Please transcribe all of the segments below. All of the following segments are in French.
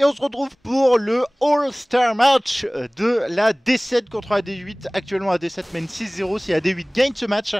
Et on se retrouve pour le All-Star Match de la D7 contre la D8. Actuellement, la D7 mène 6-0. Si la D8 gagne ce match,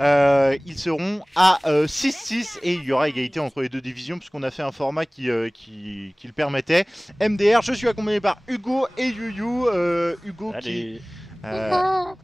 euh, ils seront à 6-6 et il y aura égalité entre les deux divisions puisqu'on a fait un format qui, euh, qui, qui le permettait. MDR, je suis accompagné par Hugo et Yuyu. Euh, Hugo qui... Euh,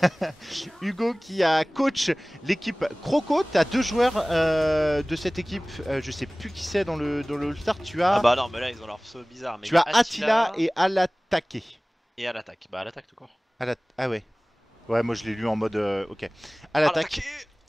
Hugo qui a coach l'équipe Croco. Tu as deux joueurs euh, de cette équipe. Euh, je sais plus qui c'est dans le, dans le All-Star. Tu as. Ah bah non, mais là ils ont leur pseudo bizarre. Mais tu as Attila, et Alattaqué. Et à l'attaque. Bah à l'attaque tout court. la... Ah ouais. Ouais, moi je l'ai lu en mode. ok. À l'attaque.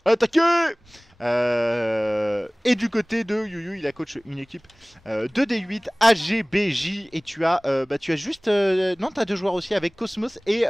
Attaquer euh, Et du côté de Yuyu, il a coach une équipe euh, de D8, AGBJ, et tu as, euh, bah, tu as juste... Euh, non, tu as deux joueurs aussi avec Cosmos et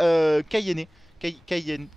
Kayene. Kayeni.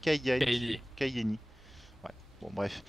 Kayeni. Ouais, bon bref.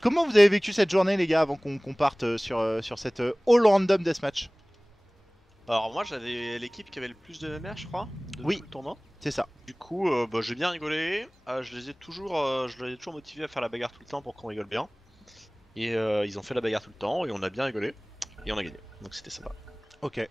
Comment vous avez vécu cette journée les gars avant qu'on parte sur, sur cette All Random Deathmatch? Alors moi j'avais l'équipe qui avait le plus de MR je crois, de oui. tout le tournoi. C'est ça. Du coup, euh, bah, j'ai bien rigolé. Euh, je les ai toujours, euh, je les ai toujours motivés à faire la bagarre tout le temps pour qu'on rigole bien. Et euh, ils ont fait la bagarre tout le temps et on a bien rigolé et on a gagné. Donc c'était sympa. Ok.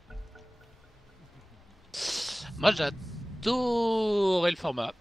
Moi j'adorais le format.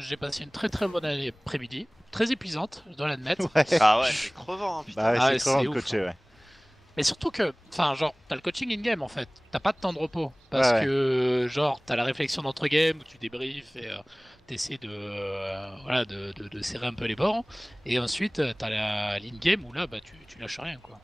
J'ai passé une très très bonne année après-midi, très épuisante, je dois l'admettre. Ouais. Ah ouais, c'est crevant. Hein, putain. Bah ouais, Ah c'est crevant de coacher, ouais. Mais surtout que, enfin, genre, t'as le coaching in-game en fait. T'as pas de temps de repos. Parce Ouais, ouais. que, genre, t'as la réflexion d'entre-game où tu débriefes et euh, t'essaies de, euh, voilà, de, de- de serrer un peu les bords. Et ensuite, euh, t'as la l'in-game où là, bah, tu, tu lâches rien quoi.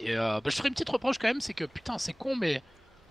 Et euh, bah, je ferai une petite reproche quand même, c'est que putain, c'est con, mais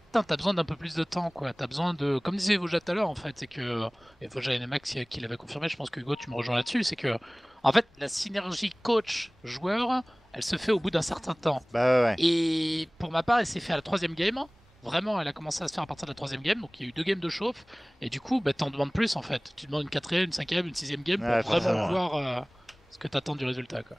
putain, t'as besoin d'un peu plus de temps quoi. T'as besoin de, comme disait Voja tout à l'heure en fait, c'est que, et Voja et Max qui, qui l'avait confirmé, je pense que Hugo, tu me rejoins là-dessus, c'est que, en fait, la synergie coach-joueur, elle se fait au bout d'un certain temps. Bah ouais, ouais. Et pour ma part, elle s'est fait à la troisième game. Vraiment, elle a commencé à se faire à partir de la troisième game. Donc il y a eu deux games de chauffe. Et du coup, bah, t'en demandes plus en fait. Tu demandes une quatrième, une cinquième, une sixième game pour Ouais, vraiment voir euh, ce que t'attends du résultat. Quoi.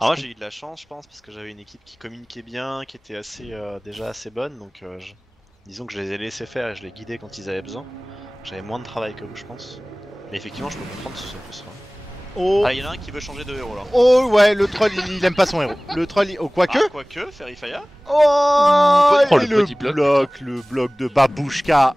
Alors moi j'ai eu de la chance je pense parce que j'avais une équipe qui communiquait bien, qui était assez euh, déjà assez bonne. Donc euh, je- disons que je les ai laissés faire et je les guidais quand ils avaient besoin. J'avais moins de travail que vous je pense. Mais effectivement je peux comprendre que ce soit. Oh, Ah il y en a un qui veut changer de héros là. oh ouais, le troll il, il aime pas son héros. Le troll, il... oh quoique. Ah, quoique, Ferifaya. Oh, Oh, et le le petit bloc. bloc, le bloc de Babouchka.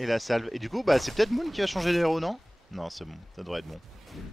Et la salve. Et du coup, bah c'est peut-être Moon qui va changer de héros, non? Non, c'est bon, ça devrait être bon.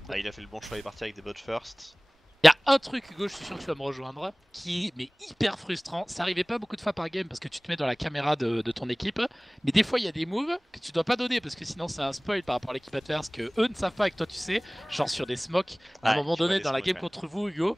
Ah il a fait le bon choix, il est parti avec des bots first. Il y a un truc, Hugo, je suis sûr que tu vas me rejoindre, qui est mais hyper frustrant. Ça arrivait pas beaucoup de fois par game parce que tu te mets dans la caméra de, de ton équipe. Mais des fois, il y a des moves que tu dois pas donner parce que sinon, c'est un spoil par rapport à l'équipe adverse que eux ne savent pas et que toi tu sais. Genre sur des smokes. À un Ouais, moment donné, dans la game ouais. contre vous, Hugo,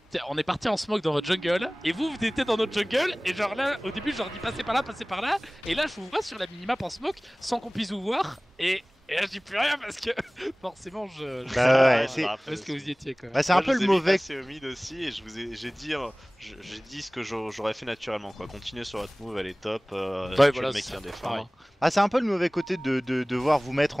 on est parti en smoke dans votre jungle et vous, vous étiez dans notre jungle. Et genre là, au début, je leur dis passez par là, passez par là. Et là, je vous vois sur la minimap en smoke sans qu'on puisse vous voir. Et, et là, je dis plus rien parce que forcément, je, je sais Bah ouais, pas c'est- est-ce que vous y étiez quoi. Bah c'est un Moi, peu le mauvais. passer au mid aussi et je vous ai, j'ai dit, je- j'ai dit ce que j'aurais fait naturellement quoi. Continuez sur votre move, elle est top. Euh, Ouais, voilà, le mec qui pareil. Ah c'est un peu le mauvais côté de, de devoir vous mettre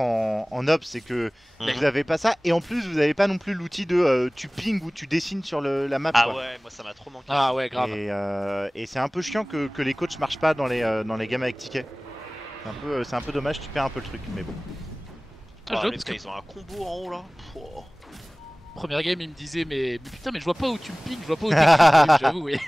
en, en up, c'est que Mhm. vous avez pas ça. Et en plus, vous avez pas non plus l'outil de euh, tu ping ou tu dessines sur le, la map. Ah quoi. ouais, moi ça m'a trop manqué. Ah ouais, grave. Et, euh, et c'est un peu chiant que, que les coachs marchent pas dans les, euh, dans les games avec ticket. C'est un, peu, c'est un peu dommage, tu perds un peu le truc, mais bon. Ah, Ah, j'avoue, parce que ils ont un combo en haut là. Pouah. première game, il me disait mais, mais putain, mais je vois pas où tu me pings, je vois pas où tu J'avoue, oui.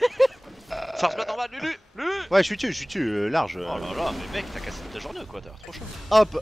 Ça se bat en bas, Lulu Lulu Ouais, je suis tué, je suis tué, euh, large. euh, Oh là là, mais mec, t'as cassé ta journée quoi, t'as l'air trop chaud. Hop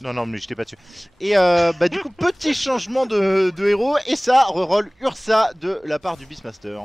Non, non, mais j'étais pas dessus. Et euh, bah du coup, petit changement de, de héros, et ça reroll Ursa de la part du Beastmaster.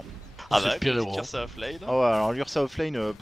Ah bah, pire héros. tire ça offlane. Oh ouais, alors l'Ursa offlane... euh.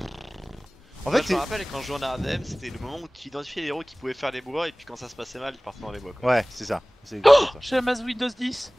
En fait, je me rappelle quand je jouais en ARDM, c'était le moment où tu identifiais les héros qui pouvaient faire les bois et puis quand ça se passait mal, ils partaient dans les bois quoi. Ouais, c'est ça. C'est ça. J'ai la masse Windows 10.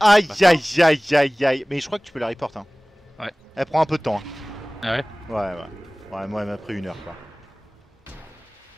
Aïe, Bah, aïe, aïe, aïe, aïe. Mais je crois que tu peux la report, hein. Ouais. Elle prend un peu de temps. hein. Ah ouais Ouais, ouais. Ouais, moi, elle m'a pris une heure, quoi.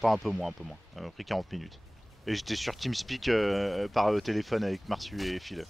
Pas un peu moins, un peu moins. Elle m'a pris 40 minutes. Et j'étais sur TeamSpeak euh, par euh, téléphone avec Marsu et Phil.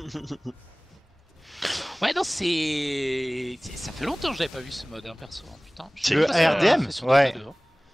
Ouais, non, c'est. c'est- Ça fait longtemps que j'avais pas vu ce mode, hein, perso. hein, Putain. Sais Le ARDM? Ouais. Dota 2.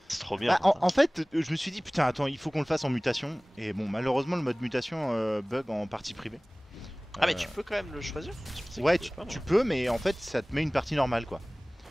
C'est trop bien. Bah, en, fait, je me suis dit, putain, attends, il faut qu'on le fasse en mutation. Et bon, malheureusement, le mode mutation euh, bug en partie privée. Ah, mais Euh, tu peux quand même le choisir Ouais, tu pas, tu peux, mais en fait, ça te met une partie normale, quoi.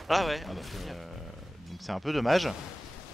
Ah ouais, ah bah, Donc, euh, donc c'est un peu dommage.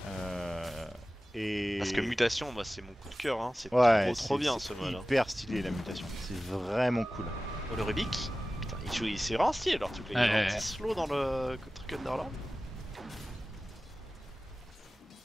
Euh, et... Parce que mutation, moi c'est mon coup de cœur, hein. c'est Ouais, trop trop c'est- bien c'est ce mode. hein. hyper stylé la mutation. C'est vraiment cool. Oh, le Rubik Putain, Il joue- il- C'est vraiment stylé leur truc, les Ouais, gars. ouais, ouais. slow dans le truc Underland.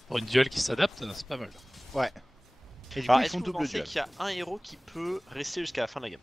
Pour une duel qui s'adapte, c'est pas mal. Et du coup, Alors, ils est-ce font que vous double pensez duel. qu'il y a un héros qui peut rester jusqu'à la fin de la game?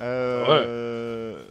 Euh...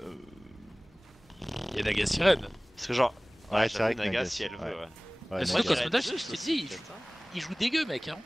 Il y a Naga Sirène. Parce que genre, Ouais, ouais, c'est vrai que Naga, Naga, si elle ouais. veut, ouais. Ouais, Mais Naga. c'est vrai Naga, Cosmodash, juste je peut-être, hein. Il joue dégueu, mec. Hein.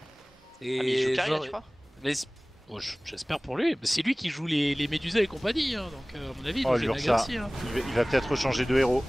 Et Ah, mais il joue Caria, genre- tu crois? mais c'est- bon, je- j'espère pour lui. C'est lui qui joue les, les Médusas et compagnie. Hein, donc, euh, à mon avis, il Oh, joue. Hein. Il va, il va peut-être changer de héros.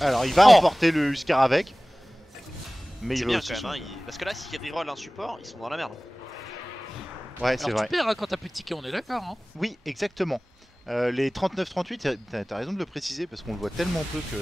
Alors, il va Oh. emporter le Huskar avec. Mais il va bien aussi quand même, changer. hein, il- parce que là, s'ils reroll un support, ils sont dans la merde. Ouais, c'est vrai. tu perds hein, quand t'as plus de tickets, on est d'accord. Hein. Oui, exactement. Euh, les 39-38, t'as raison de le préciser parce qu'on le voit tellement peu que,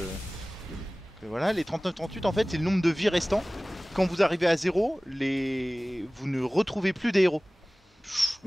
que voilà, les 39-38 en fait c'est le nombre de vies restants. Quand vous arrivez à zéro, les... vous ne retrouvez plus des héros.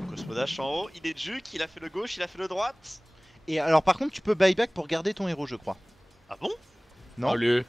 Cosmodash en haut, il est juke, il a fait le gauche, il a fait le droite. Et alors par contre tu peux buyback pour garder ton héros je crois. Ah bon? Non. Allez.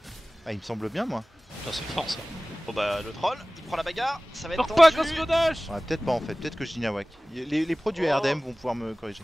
Ah il me semble bien moi. Putain, c'est fort ça. Bon bah, le troll, il prend la bagarre, ça va être pas, tendu. Cosmodash Ouais, peut-être pas en fait, peut-être que je dis nawak. Les, les pros du Oh. RDM vont pouvoir me corriger.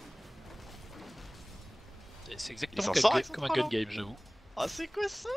C'est exactement comme, sort un- comme gun game, j'avoue. Ah, c'est quoi ça?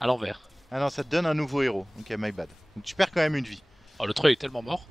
À l'envers. Ah non ça te donne un nouveau héros, ok my bad. Donc tu perds quand même une vie. Oh, le troll est tellement mort.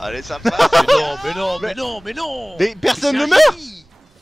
Allez, ça passe mais non, mais non, Mais- mais non, mais non Mais personne ne meurt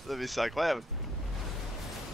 Non, mais c'est incroyable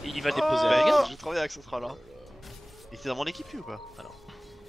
Il va déposer Oh, la bagarre. Je trop bien avec ce troll hein. Il était dans mon équipe lui ou pas Ah non.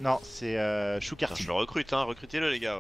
Non, c'est euh, je le recrute, hein, recrutez-le les gars.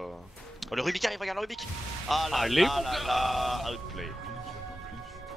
Oh, le Rubik arrive, regarde le Rubik Ah là Allez, là mon là là Outplay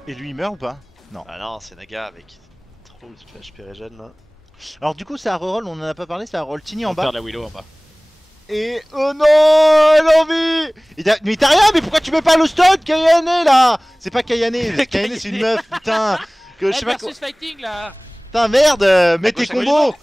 Et lui il meurt ou pas Ah non, c'est Naga avec trop de HP régène là. Alors du coup ça reroll, on en a pas parlé, ça reroll Tini en On bas. perd la Willow en bas. Et oh non, elle a envie Mais t'as rien, mais pourquoi tu mets pas le stun Kayane là? C'est pas Kayane, Kayane c'est une meuf, putain que je sais pas fighting là Putain merde, euh, mets tes combos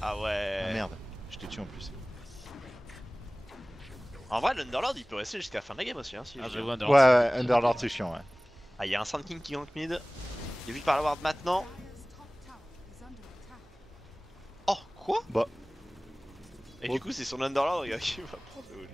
Ah ouais Ah merde, je t'ai tué en plus. En vrai, l'Underlord il peut rester jusqu'à la fin de la game aussi. Hein, si Ah, Ouais, ouais, Underlord c'est chiant, ouais. Ah, il y a un Sand King qui gank mid. Il est vu par la ward maintenant. Oh, quoi? Bah. Et Oh. du coup, c'est son Underlord regarde, qui va prendre le Oli.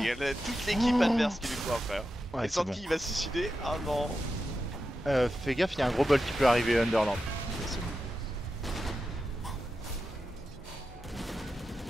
Il y a toute l'équipe Oh. adverse qui lui court après. hein. Ouais, Et c'est Sand bon. King il va se suicider. Ah non. Euh, fais gaffe, il y a un gros bol qui peut arriver bon.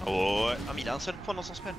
Oh ouais. Ah, mais il a un seul point dans son spell.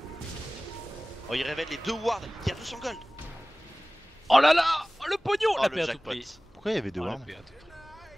Oh, il révèle les deux wards. Il y a 200 gold. Oh là là Oh le pognon Oh, La le paix à tout jackpot. prix. Pourquoi il y avait deux Oh, la wards.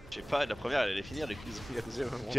Je sais pas, la première elle allait finir, les ils ont mis la deuxième. au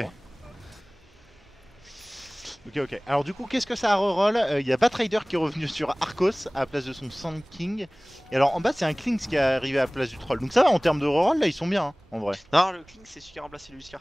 Ok. Ok. Alors du coup, qu'est-ce que ça reroll Euh, Il y a Batrider qui est revenu sur Arcos à la place de son Sand King. Et alors en bas, c'est un Klinks qui est arrivé à la place du Troll. Donc ça va, en termes de reroll, là, ils sont bien, hein, en vrai. Non, le King c'est celui qui a remplacé le Huskar.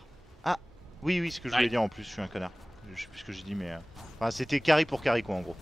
Oui, oui, ce que je voulais Ouais. dire en plus, je suis un connard. Je sais plus ce que j'ai dit, mais... euh, Enfin, c'était carry pour carry, quoi, en gros.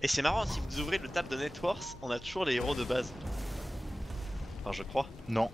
Et c'est marrant, si vous ouvrez le tab de Networks, on a toujours les héros de base. Enfin, je crois. Non.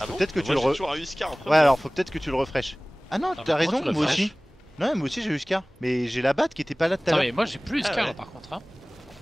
Ah bon Peut-être que Moi, tu le re- toujours un Huskar en premier. Ouais, alors faut peut-être que tu le refresh. Ah non, mais t'as raison, moi aussi. Non, moi aussi j'ai eu Scar. Mais j'ai la batte qui était pas là tout à Non l'heure. mais moi j'ai plus Ah Scar ouais. par contre. Hein.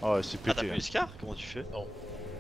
Oh, c'est Ah, t'as pété. plus hein. Huskar Comment tu fais?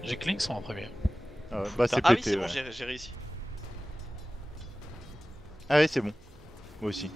J'ai Clinks en premier. Ah ouais, bah c'est Ah oui, pété. c'est bon, ouais. j'ai j'ai réussi. Ah ouais, c'est bon. Moi aussi.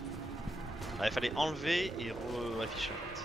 Ah, il fallait enlever et re-afficher en fait.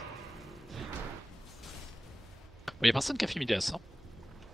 Bon, y'a personne qui a fait Midas. Hein.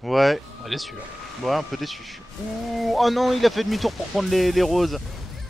Ouais, On est déçu. ouais, un peu déçu. Ouh, oh non, il a fait demi-tour pour prendre les, les roses.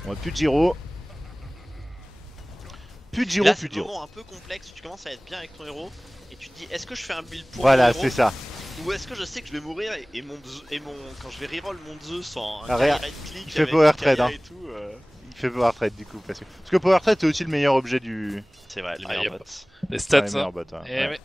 Ouais, plus de Giro. Plus de Giro, Là, plus c'est de Giro. moment un peu complexe où tu commences à être bien avec ton héros et tu te dis est-ce que je fais un build pour Voilà, c'est ça. ou est-ce que je sais que je vais mourir et, et mon et mon quand je vais reroll mon Zeus en un right click il fait power trade, hein. et tout, euh, Il fait Power Trade du coup. Parce que, parce que Power Trade c'est aussi le meilleur objet du. C'est vrai, le Ah, meilleur bot. Les stats. hein. bot, ouais. Eh Ouais. ouais.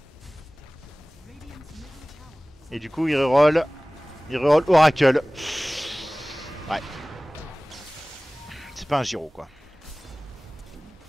Et du coup, il reroll. Il reroll Oracle. Ouais. C'est pas un Giro quoi.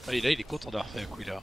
Ah, et là il est content d'avoir fait Aquila.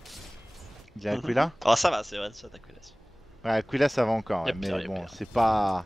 Il a Aquila Ah ça va, c'est vrai, ça t'as là Ouais, Aquila ça va encore, mais pire, bon, c'est pas.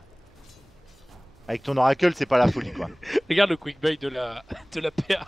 Avec ton Oracle, c'est pas la folie quoi. Regarde le quick buy de la, de la PA.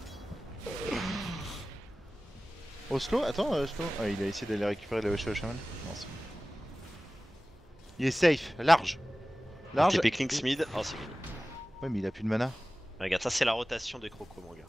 Oslo Attends, euh, Oslo Ah, il a essayé d'aller récupérer le Shadow Shaman. Non, c'est bon. Il est safe, large. Large. TP Clinks mid, oh c'est fini. Ouais, mais il a plus de mana. Regarde, ça c'est la rotation des crocos mon gars.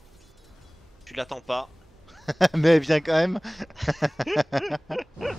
Tu l'attends pas, mais elle vient quand même.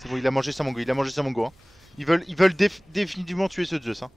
C'est bon, il a mangé Samango, il a mangé Samango. Hein. Ils veulent, ils veulent déf- définitivement tuer ce Zeus. Hein.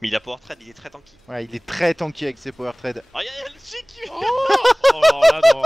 Mais il a power trade, il est très tanky. Ouais, il est très tanky avec ses power trade. Oh, y'a le chic qui Oh, alors là, non.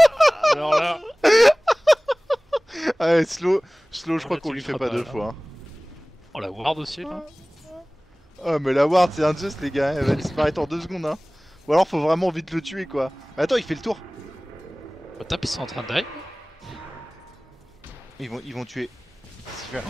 Alors là, Ouais, slow, slow, je Ah, crois qu'on lui fait pas pas, deux là. fois. hein. on la ward aussi là. Ah, mais la ward, c'est un Zeus, les gars. Elle va disparaître en deux secondes. Hein. Ou alors, faut vraiment vite le tuer, quoi. Mais attends, il fait le tour. Au top, ils sont en train de die. Ils vont, ils vont tuer. Fait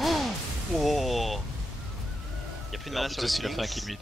Oh Y'a plus de mana sur le Zeus, il a fait un kill mid.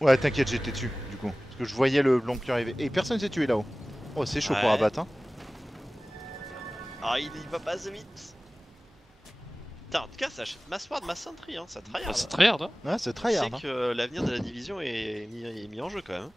Ouais, t'inquiète, j'étais dessus, du coup. Parce que je voyais le blanc qui arrivait. Et personne s'est tué là-haut. Oh, c'est chaud pour abattre. Hein. Ah, il, il va pas assez vite Putain, en tout cas, ça achète ma sword, ma sentry, hein, ça tryhard. Bah, c'est très hard. Hein. Ouais, c'est C'est tryhard. Hein. que euh, l'avenir de la division est mis, est mis en jeu quand même.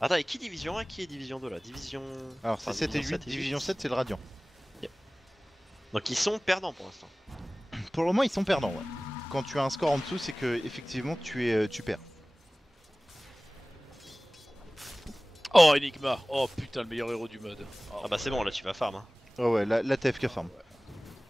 Attends, et qui division 1 Qui est division 2 là? Division. Alors, c'est Enfin, 7 et 8. division 7 et Division 8. 7, c'est le radiant. Donc ils sont perdants pour l'instant. Pour le moment, ils sont perdants, ouais. Quand tu as un score en dessous, c'est que effectivement tu es euh, tu perds. Oh, Enigma. Oh putain, le meilleur héros du mode. Oh, Ah bah c'est bon, là tu vas farm. Hein. Oh ouais, là, là t'as FK farm.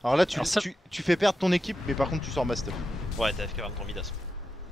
Alors là, tu, Alors ça- tu, tu fais perdre ton équipe, mais par contre, tu sors Master. Ouais, t'as FK farm ton midas.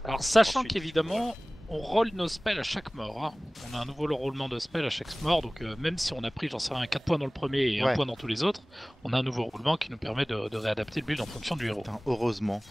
Alors, sachant qu'évidemment, on roll nos spells à chaque mort. hein. On a un nouveau roulement de spells à chaque mort, donc euh, même si on a pris, j'en sais rien, 4 points dans le premier et Ouais. 1 point dans tous les autres, on a un nouveau roulement qui nous permet de, de réadapter le build en fonction du héros. Putain, heureusement.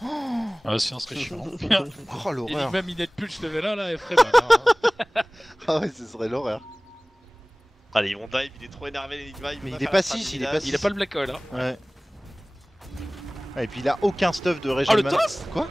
Ah, sinon, ce serait chiant. Oh l'horreur. Enigma minette pulse level 1 là, elle ferait mal. hein. Ah ouais, ce serait l'horreur. Allez, vont dive, il est trop énervé l'Enigma. Mais il est pas la six, strat il est pas six. Il a pas le black hole. Hein. Ouais. Ah, et puis il a aucun stuff de Oh, régime. le toss Quoi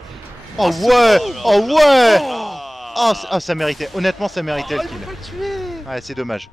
Oh ouais Oh ouais Ah, Oh, oh, ça méritait. Honnêtement, ça méritait Oh, le il kill. peut pas le tuer Ouais, c'est dommage.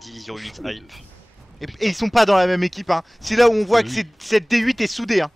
Division 8 hype. Et, et ils sont pas dans la même équipe. Hein. C'est là où on voit que Oui. cette D8 est soudée. Hein.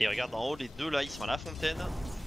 Et regarde en haut, les deux là, ils sont à la fontaine.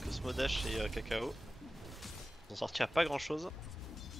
Cosmodash et euh, Cacao. Ils ont sorti à pas grand chose.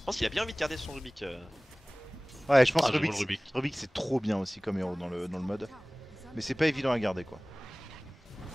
Je pense qu'il a bien envie de garder son Rubik. euh. Ouais, je pense Ah, que Rubik, le Rubik. Rubik c'est trop bien aussi comme héros dans le, dans le mode. Mais c'est pas évident à garder quoi.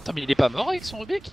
Attends, mais il est pas mort avec son Rubik?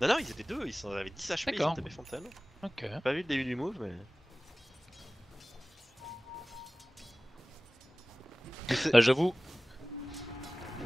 Non, non, ils étaient deux, ils sont- avaient 10 HP, ils ont D'accord. tapé fontaine. Ok. J'ai pas vu le début du move, mais. Bah, j'avoue.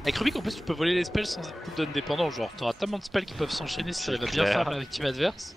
Avec Rubik, en plus, tu peux voler les spells sans être cooldown dépendant. Genre, t'auras tellement de spells qui peuvent s'enchaîner si ça va bien faire la team adverse.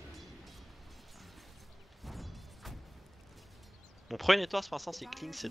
Mon premier nettoir pour l'instant c'est Klings et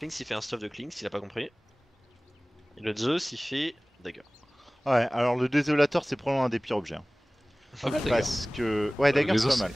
Zeus. Klings il fait un stuff de Klings, il a pas compris. Et le Zeus il fait Dagger. Ouais, alors le désolateur c'est probablement un des pires objets. hein. Pas mal, d'ailleurs. Parce que. Ouais, Dagger le c'est pas mal.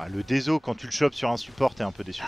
Ah, le déso, quand tu le chopes sur un support, t'es un peu déçu.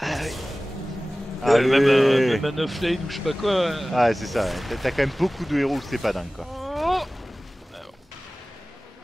Euh, Allez. même, euh, même un offlane ou je sais pas quoi. euh. Ouais, c'est ça, ouais. T'as- t'as quand même beaucoup de héros où c'est pas dingue quoi. Oh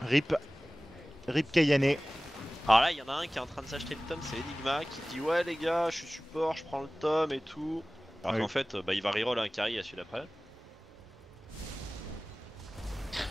Rip. Rip Kayane. Alors là il y en a un qui est en train de s'acheter le tome, c'est Enigma qui dit ouais les gars je suis support, je prends le tome et tout. Alors Ouais. qu'en fait bah, il va reroll un carry à celui d'après.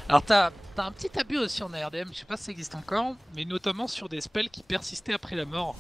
Alors t'as t'as un petit abus aussi en ARDM, je sais pas si ça existe encore, mais notamment sur des spells qui persistaient après la mort.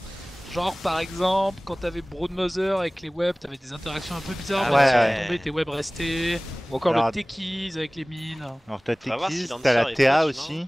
Genre par exemple quand t'avais Broadmother avec les webs, t'avais des interactions un peu bizarres, Ah ouais. tombais, tes webs restaient, ou encore Alors, le Techies avec les mines. Alors t'as Lancer t'as la TA aussi.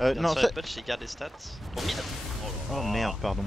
Euh, non, ça... patch garde les stats. Pour mid Oh, là Oh là. merde, pardon.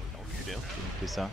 Il a enculé, hein. J'ai fait ça.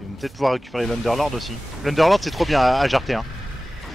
Ils vont peut-être pouvoir récupérer l'Underlord aussi. L'Underlord c'est trop bien à, à jarter hein.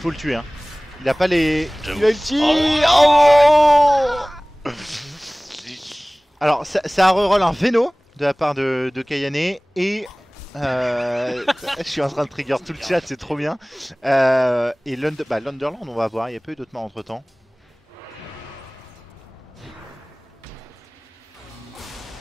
Faut le tuer hein. Il a pas les. Ulti Oh Oh Alors ça, ça a reroll un Veno de la part de, de Kayane et euh, je suis en train de trigger tout le chat, c'est trop bien. Euh, et bah, l'Underland, on va voir, il y a pas eu d'autres morts entre temps.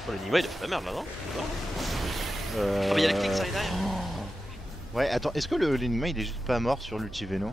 Oh, l'Enigma il a fait de la merde là non Non Euh... Oh mais il y a la arrive derrière Ouais, attends, est-ce que le l'Enigma il est juste pas mort sur l'ulti Veno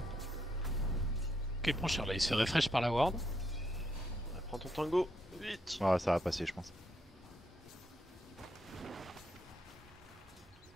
Ok, bon cher là, il se refresh par la ward. Ouais, Prends ton tango, vite Ouais, ça va passer, je pense.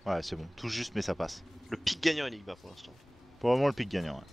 Ouais, c'est bon, tout juste, mais ça passe. Le pic gagnant Enigma pour l'instant. Pour le moment, le pic gagnant, ouais.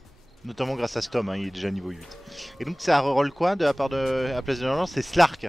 Notamment grâce à Stom, hein, il est déjà niveau 8. Et donc, ça reroll quoi de la part de la place de l'Irlande C'est Slark.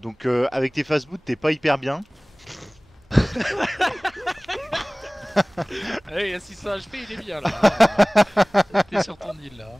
Donc, euh, avec tes fast boots, t'es pas hyper bien. Allez, il a 600 HP, il est bien là. T'es sur ton île là.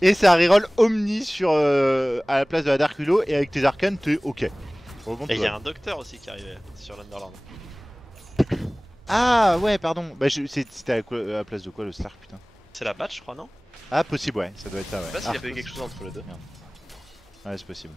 Et ça reroll Omni sur, euh, à la place de la Dark Willow. Et avec tes arcanes, t'es ok. Et il y a un docteur aussi qui arrivait sur l'Underland. Ah ouais, pardon. Bah je- c'est- c'était à, quoi- à la place de quoi le Slark putain? C'est la batch, je crois, non? Ah possible ouais, ça doit être ça ouais. Je sais pas s'il Ah, y avait quelque chose entre les deux. Ouais c'est possible.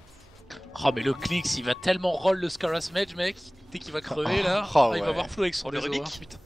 Oh mais le Clix il va tellement roll le Scaras Mage mec Dès qu'il va crever là Oh, Ah, Il va ouais. avoir flou avec son Le réseau Rubik hein, putain.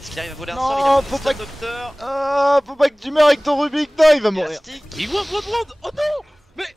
Est-ce qu'il arrive à voler un Non, sort Il a faut faut pas pas docteur Ah faut pas que tu meurs avec ton Rubik, non il va mourir. Il voit Blood Round Oh non Mais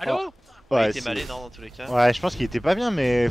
Allo Il Ouais, était c'est- malé, non, dans tous les cas. ouais je pense qu'il était pas bien mais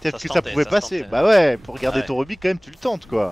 peut-être que ça pouvait ça passer. tentait. Bah ouais, pour garder Ouais. ton Rubik quand même tu le tentes quoi.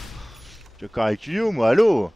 Tu es d'accord avec Yu, moi allô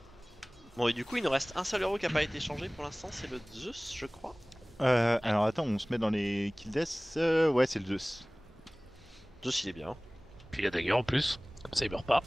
Bon, et du coup, il nous reste un seul héros qui a pas été changé pour l'instant, c'est le Zeus, je crois. Euh, Alors attends, on se met dans les kill deaths. euh, ouais c'est le Zeus. Zeus, il est bien. Puis il y a Dagger en plus, comme ça il meurt pas.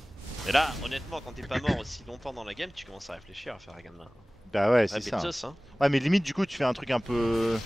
Mais là, honnêtement, quand t'es pas mort aussi longtemps dans la game, tu commences à réfléchir à faire la gamme là. Bah ouais c'est ça. Zeus, hein. Ouais mais limite du coup tu fais un truc un peu...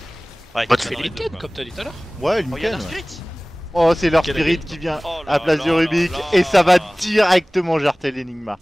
Ouais, Bah tu fais quoi. comme t'as dit tout à l'heure Ouais Oh, y a ouais. Spirit Oh c'est leur spirit qui vient Oh à place du Rubik et ça va directement jarter l'énigma.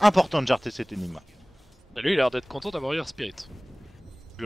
Important de jarter cet énigma. Bah lui il a l'air d'être content d'avoir eu un Spirit.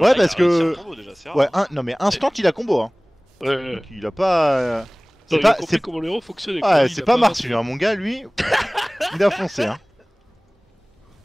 Ouais, Ah, il a parce que- combo, déjà, Ouais, hein. un, non mais instant il a combo hein. Ouais, ouais, ouais. Donc, il a pas... euh, C'est pas, c'est comment le héros fonctionne. ouais, c'est pas Marsu hein, mon gars lui, il a foncé hein.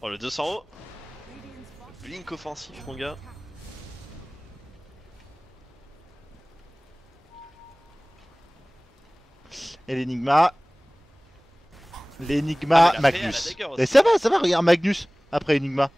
Oh, le 200 haut Blink offensif, mon gars. Et l'énigma... L'énigma Ah, Magnus. Mais ça va, ça va, regarde Magnus après énigma.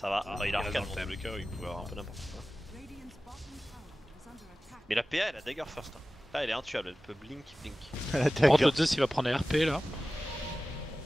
Ça va, Ah, bah, il a reste dans les cas, il pouvait avoir un peu n'importe quoi. Mais la PA, elle a dagger first. hein. Là, elle est intuable, elle peut blink, blink. La Par contre, dagger. le Zeus il va prendre un RP là.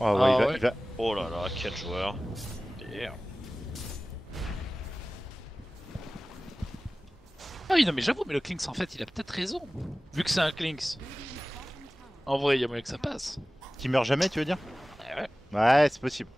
Oh, ouais, Ah, il, va, ouais. il va- Oh là là, quel joueur. Ah oui, non, mais j'avoue, mais le Clinks en fait il a peut-être raison. Vu que c'est un Clinks. En vrai, il y a moyen que ça passe. Qui meurt jamais, tu veux dire? Ouais, ouais. Ouais, c'est possible.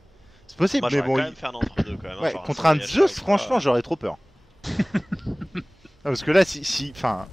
C'est possible, Moi, mais bon. quand il- même fait un entre-deux quand même. hein, Ouais, genre contre un Zeus, avec, franchement, euh, j'aurais trop peur. Parce que là, si. si enfin.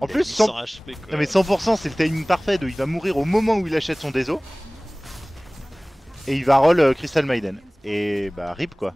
En plus, a 100... 800 HP, quoi. non, mais 100% c'est le timing parfait de il va mourir au moment où il achète son déso. Et il va roll euh, Crystal Maiden. Et bah, rip quoi.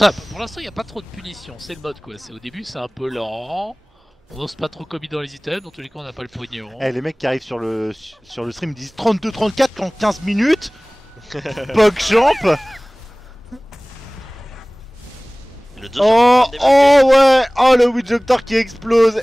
Ah, pour l'instant, il n'y a pas trop de punition. C'est le mode quoi. C'est au début, c'est un peu lent. On n'ose pas trop commis dans les items. Dans tous les cas, on n'a pas le pognon. Eh, les mecs qui arrivent sur le, sur le stream disent 32-34 en 15 minutes PogChamp Le 200 Oh, oh ouais Oh le Witch Doctor qui explose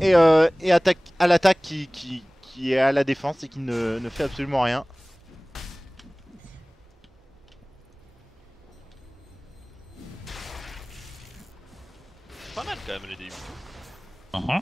Et, euh, et attaque à l'attaque qui, qui, qui est à la défense et qui ne, ne fait absolument rien. C'est pas mal quand même le début. Uh-huh.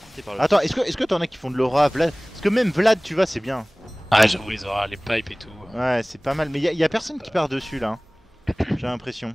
Porté par le Attends, est-ce que est-ce que t'en as qui font de l'aura Vlad? Parce que même Vlad, tu vois, c'est bien. Ah, j'avoue, les aura les pipes et tout. Ouais, c'est pas mal. Mais y a, y a personne qui part dessus là. hein. J'ai l'impression.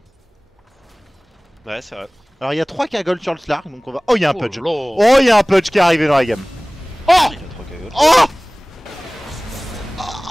Ouais, c'est vrai. Alors il y a 3 cagoles sur le Slark, donc on va. Oh, il y a un Oh là. Oh, il y a un pudge qui est arrivé dans la gamme. Oh Il a trop cagoles. Oh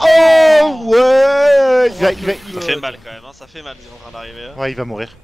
Oh ouais il va, il va- il- Ça fait mal quand même, hein, ça fait mal, ils sont en train d'arriver. hein. Ouais, il va mourir.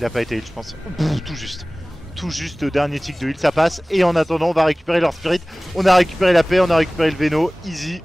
Il a pas été heal, je pense. Pff, tout juste. Tout juste, dernier tick de heal, ça passe. Et en attendant, on va récupérer leur spirit. On a récupéré la paix, on a récupéré le Veno. Easy.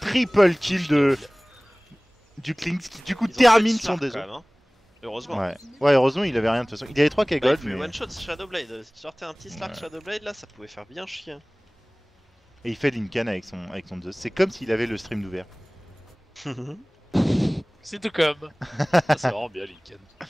Triple kill de du Klinks qui du coup termine son Slark, déso. quand même, hein. Heureusement. Ouais. ouais, heureusement, il avait rien de toute façon. Il avait 3 Ouais, cagoles, il pouvait mais... one shot Shadowblade. Si tu sortais un petit Slark Ouais. Shadowblade là, ça pouvait faire bien chier. Et il fait Lincoln avec son, avec son Zeus. C'est comme s'il avait le stream d'ouvert. C'est tout comme. Ah, c'est vraiment bien, Lincoln.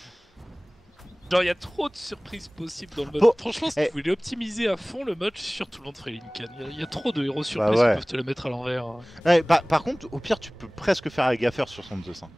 Genre, il y a trop de surprises possibles dans le mode. Bon, Franchement, si eh. vous voulez optimiser à fond le mode, je suis sûr que tout le monde ferait Lincoln. Il y a- il y, a trop de héros surprises ouais. qui peuvent te le mettre à l'envers. hein. Ouais, par, par contre, au pire, tu peux presque faire un gaffeur sur son Zeus. hein.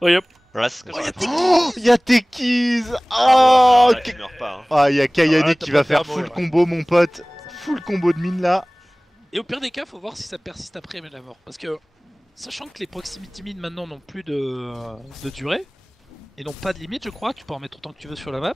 Oh, yep. Là, ce que. Oh, il y a Tekiz Ah, Oh, ouais, pas. Hein. Ah, il y a Kayane Ah, ouais, qui va faire mot, full combo, mon pote. Full combo de mine là. Et au pire des cas, faut voir si ça persiste après mais la mort. Parce que, sachant que les proximity mines maintenant n'ont plus de, de durée, et n'ont pas de limite, je crois, tu peux en mettre autant que tu veux sur la map.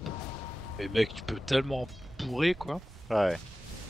Et mec, tu peux tellement bourrer quoi. Ouais.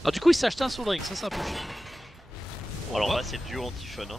Alors, du coup, il s'est acheté un Soul Ring, ça c'est un peu chiant. Bon, alors là, c'est duo anti-fun. Hein.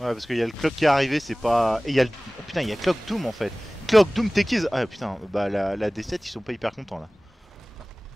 Ouais, parce qu'il y a le clock qui est arrivé, c'est pas. Et il y a le. oh, putain, il y a Clock Doom en fait. Clock Doom Tekiz. Ah putain, bah la, la D7, ils sont pas hyper contents là.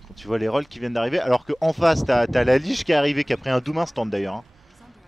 Quand tu vois les rolls qui viennent d'arriver, alors qu'en face, t'as t'as la Liche qui est arrivée, qui a pris un Doom instant d'ailleurs. hein.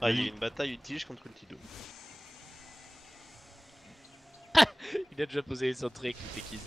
Ah, il y a eu une bataille utige contre Ultido. Il a déjà posé les entrées avec le Tekiz.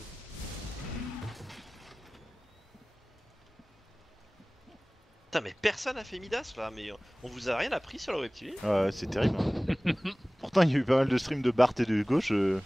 Putain, mais personne a fait Midas là, mais on vous a rien appris sur le Web TV Euh, c'est terrible. hein. Pourtant, il y a eu pas mal de streams de Bart et de gauche. euh,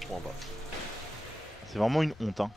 Je comprends pas. C'est vraiment une honte. Hein.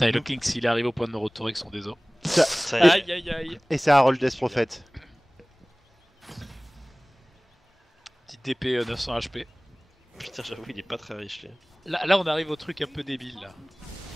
Le King, s'il arrive au point de retour avec son déso. Ça y est. Aïe aïe aïe. Et c'est Harold Death Prophet. Petite DP euh, 900 HP. Putain, j'avoue, il est pas très riche lui. Là, là, on arrive au truc un peu débile là.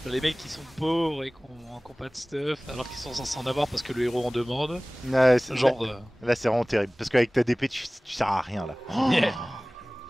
Les mecs qui sont pauvres et qui ont, qui ont pas de stuff, alors qu'ils sont censés en avoir parce que le héros en demande. Ouais, c'est- Genre. euh, Là, c'est vraiment terrible. Parce qu'avec ta DP, tu, tu sers à rien là. yeah.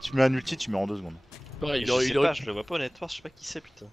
Tu mets un ulti, tu mets en deux secondes. Ouais, il aurait, je il aurait- pas, je le vois pas honnêtement, je sais pas qui c'est putain.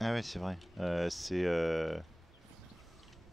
Ah ouais, c'est vrai. Euh, c'est euh...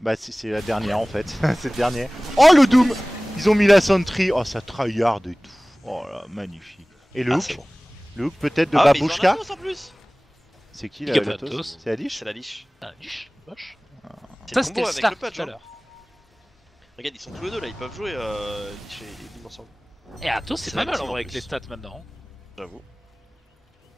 Bah c'est la dernière en fait. c'est le dernier. Oh le Doom Ils ont mis la Sentry. Oh ça tryhard et tout. Oh là, magnifique. Et le Ah, hook c'est bon. Le hook peut-être de Ah, plus C'est qui la à Latos tous. C'est Alish C'est la liche. Ah, liche, moche. C'est Ça, c'était le avec start le patch. tout à hein. l'heure. Regarde, ils sont tous les deux là, ils peuvent jouer euh, liche et ensemble. Et Atos, c'est C'est pas mal en vrai avec les stats maintenant. J'avoue.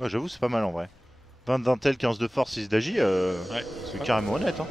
Ouais j'avoue c'est pas mal en vrai. 20 d'intel, 15 de force, 6 d'agi, euh... Ouais. c'est carrément honnête hein.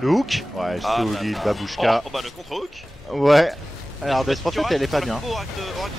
Le hook Ouais Ah, solide, Oh, Babushka. oh bah le contre-hook Ouais. Alors Death Prophet Prophet elle est pas bien. Oracle, Oracle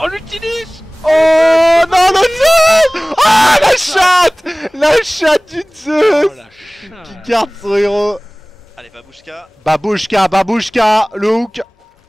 Oh, l'utilise Oh non le Zeus Ah la chatte La chatte du Zeus Oh la Qui garde son héros Allez, Babushka. Babushka, Babushka, le hook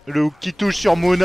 Le hook qui touche sur Moon.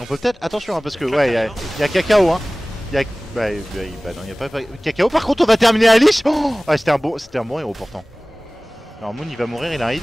On peut peut-être... Attention hein, parce que ouais, il y, a- y a Cacao hein. Y a... Bah, bah, bah non, y a pas... Cacao par contre on va terminer à Lich oh Ouais c'était un, bon... c'était un bon héros pourtant. Alors Moon il va mourir, il a un heal.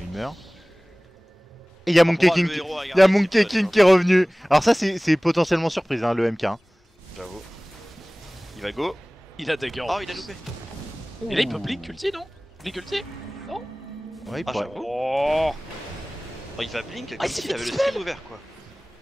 Il meurt. Et il y a Monkey King. Il y a Monkey c'est King qui est revenu. Alors ça c'est c'est potentiellement surprise hein, le MK. hein. J'avoue. Il va go. Il a dagger. Oh, il a loupé. Et là, il peut blink ulti, non? Blink ulti Ouais, il Ah, pourrait-. Oh Oh, il va blink Ah, comme il s'est s'il fait avait le stream ouvert quoi.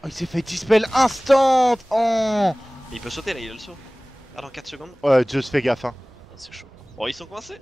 Oh, il s'est fait dispel instant Oh il peut sauter là, il a le saut. Ah, dans 4 secondes. Ouais, just fais gaffe hein. C'est chaud. Oh, ils sont coincés.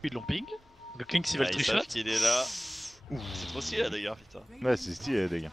Puis de lomping. Le King, s'il va Ah, le trichot. qu'il est là. C'est trop stylé d'ailleurs, putain. Ouais, c'est stylé, les gars.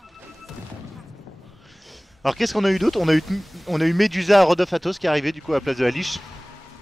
Alors, qu'est-ce qu'on a eu d'autre? On, a eu on a eu Medusa Rodolphe Athos qui est arrivé du coup à la place de Alish.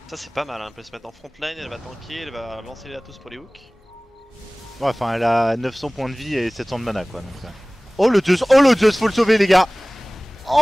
Ça, c'est pas mal, hein. elle peut se mettre en frontline, elle va tanker, elle va lancer les atos pour les hooks. Ouais, enfin, elle a 900 points de vie et 700 de mana quoi. Donc, euh. Oh le Zeus Oh le Zeus, faut le sauver, les gars Oh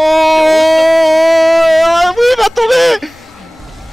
ah, Oui, il va tomber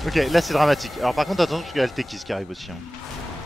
Ok, là c'est dramatique. Alors, par contre, attention, parce qu'il y a le Tekis qui arrive aussi. hein.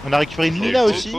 On a récupéré une Hook, aussi.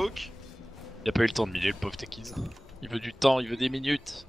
Il a pas eu le temps de miner le pauvre Techies. Il veut du temps, il veut des minutes.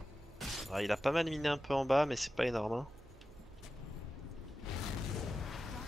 Ah, il a pas mal miné un peu en bas, mais c'est pas énorme. Hein.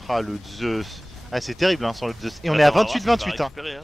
Ah, le Zeus. Ah, c'est terrible hein, sans le Zeus. Et on est à on va voir s'il va 28-28 hein. hein.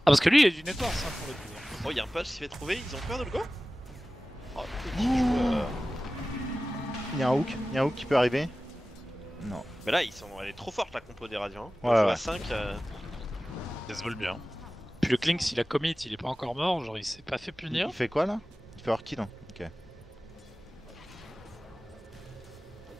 Ah, parce que lui, il est du network, ça, pour le coup. hein. Oh, y'a un patch qui fait trouver, ils ont peur de le go Oh, Ouh. euh, Il y a un hook, il y a un hook qui peut arriver. Non. Mais là, ils sont... elle est trop forte la compo des radiants. Hein. Ouais, à 5, euh, Ça se vole bien. Puis le Kling, s'il a commit, il est pas encore mort, genre il s'est pas fait punir. Il fait quoi là? Il fait Orchid hein Ok.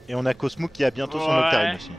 Et on a Cosmo qui a bientôt son. Octarine aussi.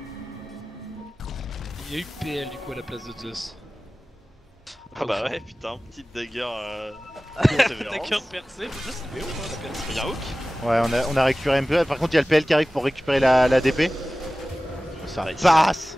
Il y a eu PL du coup à la place de Zeus. Ah bah ouais, putain, petite dagger. Euh... Dagger percé, je sais mais où hein, la percé. Il y a un hook Ouais, on a, on a récupéré un peu. Par contre, il y a le PL qui arrive pour récupérer la, la DP. Ça Nice. passe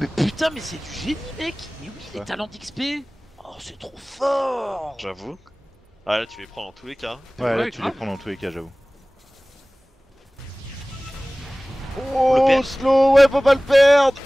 Mais putain, mais c'est du génie, mec Mais oui, les talents d'XP Oh, c'est trop fort J'avoue. Ah là, tu les prends dans tous les cas. Ouais, Ouais, là, tu les prends dans tous les cas, j'avoue. le Oh, slow, ouais, faut pas le perdre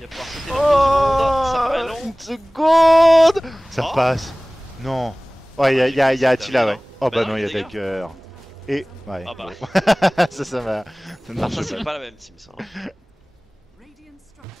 Il va pouvoir sauter dans 2 secondes. Ça paraît Oh, une seconde Ça Oh. passe Non Ouais, il y a, y a, y a Attila, ouais. Oh bah Bah non, il y a Dagger. Et... Ouais. Ah bah. ça, ça va... Ça marche Ça, pas. c'est pas la même team, ça. hein.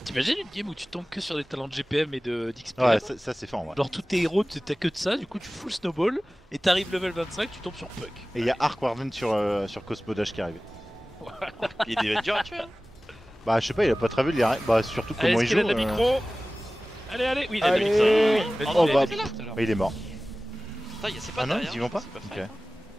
T'imagines une game où tu tombes que sur des talents de GPM et de d'XP Ouais, ça, ça, c'est fort, ouais. Genre tous tes héros, t'as que de ça, du coup tu full snowball, et t'arrives level 25, tu tombes sur Puck. Et il y a Ark Warden sur, euh, sur Cosmo Dash qui arrive. Il est dur à tuer. hein. Bah, je sais pas, il a pas travel, il a... Bah, surtout Allez, comment il joue. a de la euh, micro Allez, allez, oui, il a de la micro. Oh, il a bah. bah, il est mort. Putain, y a- c'est pas Ah non, derrière, ils y vont je pas Ok.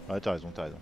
Ouais, t'as raison, t'as raison.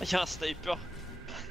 Ah, y'a un sniper.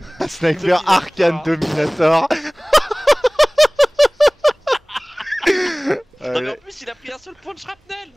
Sniper Dominator. Arcane Dominator Non, mais en plus, il a pris un seul point de shrapnel.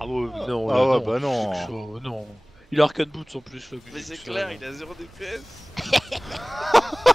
Ah ouais, non, Ah là, ouais, non, bah non. chaud, non. Il a Arcane Boots en plus. le Mais c'est clair, il a 0 DPS.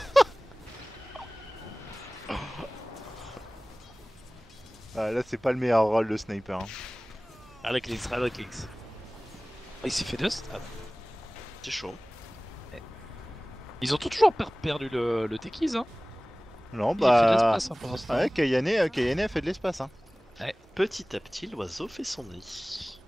Ah, là, c'est pas le meilleur rôle de sniper. hein. Radoclix. Ah, il s'est fait dust Ah. C'est chaud. Ils ont toujours per- perdu le, le Techies, hein. Non, Il a fait de bah. l'espace hein, pour l'instant. Ouais, Kayane, euh, Kayane a fait de l'espace. Hein. Petit à petit, l'oiseau fait son nid.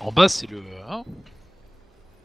En bas, c'est le. Hein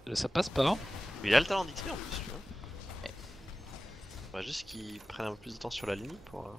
Là, ça passe pas. Hein Mais il a le talent d'XP en plus, tu vois. Faudrait juste qu'il prenne un peu plus de temps sur la ligne pour euh,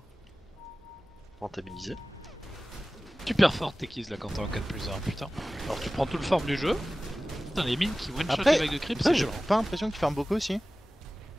rentabiliser. Super fort Techies là quand t'es en 4 plus 1, putain. Alors tu prends tout le forme du jeu. Putain, les mines qui one shot Après- les vagues de creep, Après, c'est j'ai pas l'impression qu'il ferme beaucoup aussi.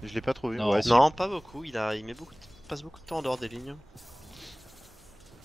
Je l'ai pas trop vu. Non. Ouais, si. Non, pas beaucoup. Il a, il met beaucoup, de- passe beaucoup de temps en dehors des lignes.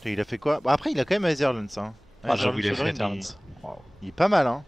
Il a fait quoi? Bah, après, il a quand même Azerlands. Hein. Ah, Sovereign, Eternals. il... il est pas mal. Hein.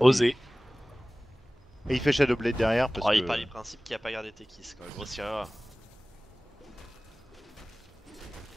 Osé. Et il fait Shadowblade derrière. Parce Oh, que... il part du principe qu'il a pas gardé Tekis, quoi. Grosse erreur.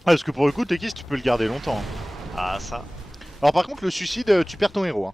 Ah, parce que pour le coup, Tekis, tu peux le garder longtemps. hein. Ah, ça. Alors, par contre, le suicide, euh, tu perds ton héros. Hein.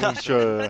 Donc, euh,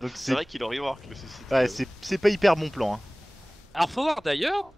Donc, C'est vrai qu'il aurait rework le suicide. ouais, c'est- c'est pas hyper bon plan. Hein. Alors faut voir d'ailleurs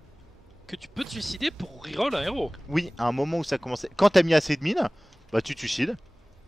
que tu peux te suicider pour reroll un héros. Oui, à un moment où ça commençait. Quand t'as mis assez de mines, bah tu te suicides.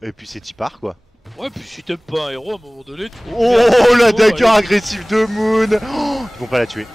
Et puis c'est t'y pars quoi. Ouais, puis si t'aimes pas un héros, à un moment donné, tu peux Oh perdre la dagger agressive de Moon oh, Ils vont pas la tuer.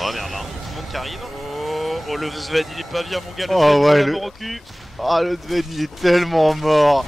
Oh merde, là. Tout le monde qui arrive. Oh, oh, le Sven, il est pas bien, mon gars. Le Oh, Sven, ouais, le- mort au cul. Ah le Sven il est tellement mort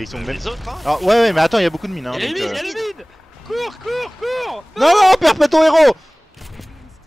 Et ils sont même... Les autres, hein Alors, ouais ouais mais attends il y a beaucoup de mines hein, Il y a les donc, mines, euh, il y a les mines Cours, cours, cours Non non perds pas ton héros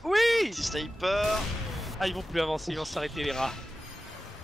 Oui Petit sniper. Ah, ils vont plus avancer, ils vont s'arrêter, les rats.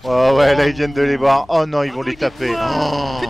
Oh ouais là ils viennent de les voir. Oh non ils vont les taper. Oh,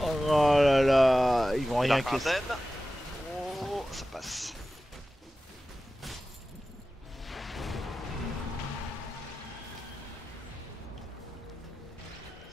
Oh, oh là là Ils vont rien casser. Oh, ça passe.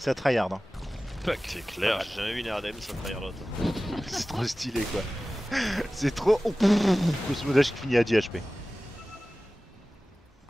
Ça tryhard hein. C'est clair, j'ai jamais vu une RDM sans trahir l'autre. C'est trop stylé quoi. C'est trop... Oh, qui finit à 10 HP.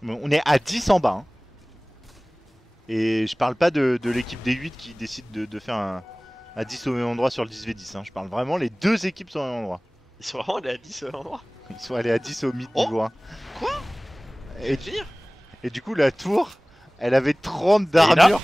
On est à 10 en bas. hein. Et je parle pas de, de l'équipe des 8 qui décide de, de faire un, un 10 au même endroit sur le 10v10. hein. Je parle vraiment les deux équipes sont au même endroit. Ils sont vraiment allés à 10 à endroit. Ils sont allés à 10 au mid Oh niveau 1. Quoi? Et, du coup la tour, elle avait 30 là d'armure.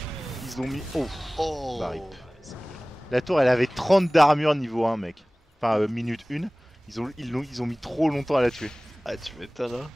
Ils ont mis... Oh Oh Bah, rip. La tour elle avait 30 d'armure niveau 1 mec. Enfin euh, minute 1. Ils ont, ils, l'ont- ils ont mis trop longtemps à la tuer. Ah, tu m'étonnes, hein.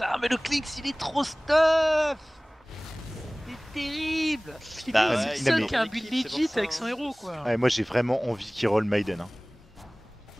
Ah, mais le Clinx, il est trop stuff C'est terrible Il Bah est ouais, seul qui a un build legit avec son héros, quoi. Ouais, moi j'ai vraiment envie qu'il roll Maiden. hein.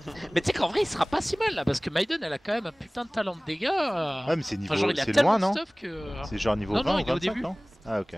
Mais tu sais qu'en vrai, il sera pas si mal, là, parce que Maiden, elle a quand même un putain de talent de dégâts. euh. Ouais mais c'est niveau... Enfin, genre, il a tellement loin de non stuff que... C'est genre niveau Non, 20 non, ou il est au 25 début. non Ah ok.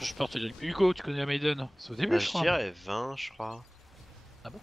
Je peux te dire... Hugo, tu connais la Maiden C'est au début, Bah, je je crois. dirais 20, je crois. Ah bon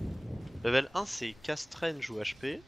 Level 1, c'est Cast Range ou HP.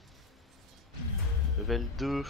Level 2.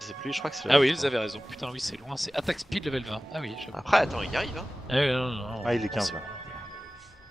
Je sais plus, je crois que c'est Ah oui, vous 3. avez raison. Putain, oui, c'est loin. C'est attaque speed level 20. Ah oui, j'avoue. Après, attends, il y arrive, hein. Ah, oui, non, non, non. Ah, il est 15, là.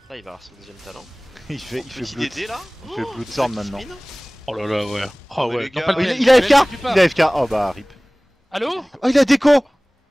Là, il va avoir son deuxième talent. il fait, il fait Blood- DD là. il fait Oh, Bloodstorm le maintenant. Oh là là, ouais. Oh ouais. Non, le Oh, il, a le FK. Il a FK Oh bah rip. Allô Oh il a déco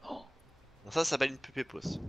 Bon, ça, ça s'appelle une pupée pause.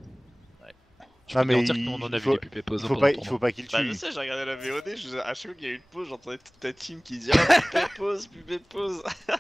Je Ah, peux mais garantir il- qu'on en a vu faut- des pupées faut, pas, le il faut pas qu'il Bah, je tue. sais, j'ai regardé la VOD, je, à chaque fois qu'il y a eu une pause, j'entendais toute ta team qui disait ah, pupée pause, pupée pause.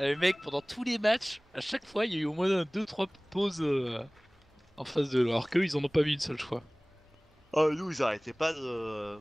Euh, mec, pendant tous les matchs, à chaque fois, il y a eu au moins 2-3 pauses euh, en face de eux, alors qu'eux, ils en ont pas mis une seule fois. Oh, nous, ils arrêtaient pas de.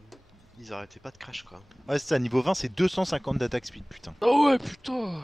Ils arrêtaient pas de crash quoi. Ouais c'est ça, niveau 20 c'est 250 d'attaque speed putain. Oh ouais, putain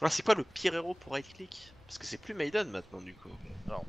Ah, c'est quoi le pire héros pour right click? Parce que c'est plus Maiden maintenant du coup. Non.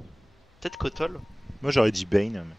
Peut-être Kotol Moi j'aurais dit Bane. mais-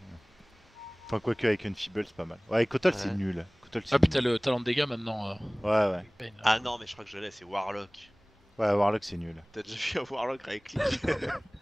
Enfin quoique avec Unfeeble c'est pas mal. Ouais Kotol c'est Ouais. nul. Kotol c'est Ah putain, le talent de dégâts maintenant. euh, nul. Ouais ouais. Bane. Ah non, mais je crois que je l'ai, c'est Warlock. Ouais Warlock c'est nul. T'as déjà vu un Warlock right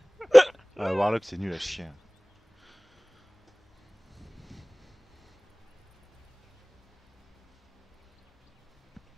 Ouais Warlock c'est nul à chier.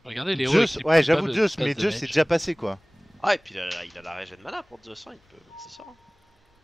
Regardez les héros. Zeus, ouais j'avoue de Zeus, mais de Zeus c'est déjà passé quoi. Ah, et puis il a, il a la régène mana pour 200, il peut. C'est sûr. hein.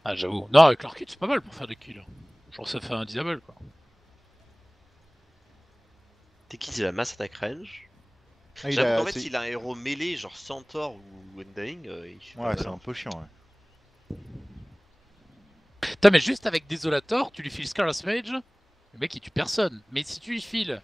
Ah, j'avoue. Non, avec leur kit, c'est pas mal pour faire des kills. Genre, ça fait un disable quoi. T'es qui, il a masse attack range Ah, il J'avoue a- qu'en fait, a un héros mêlé, genre Centaur ou Undying, euh, il fait Ouais, c'est un hein. peu chiant. Ouais. Putain, mais juste avec Desolator, tu lui files Scarlet Mage, le mec il tue personne. Mais si tu lui files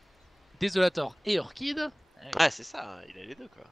Desolator et Orchid, Ouais, c'est ça, hein, il a les deux quoi.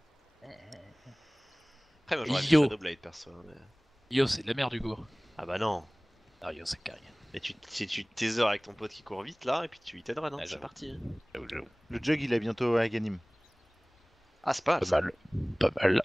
Après, moi j'aurais Yo. Shadowblade perso. hein, mais- yo, c'est de la merde, Hugo. Ah bah non. Ah, yo, c'est carré. Mais tu, si tu taser avec ton pote qui court vite là, et puis tu t'aideras, non Ah, C'est parti. hein. Le jug, il est bientôt à Ganim. Ah, c'est pas mal. Pas ça. mal. Pas mal.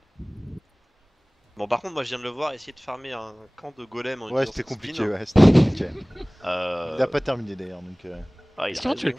Bon, par contre, moi je viens de le voir essayer de farmer un camp de golem en Ouais, c'était compliqué. spin. Ouais, c'était compliqué. Euh... Il a pas terminé d'ailleurs. Donc, euh, ah, il Est-ce a comment tu veux le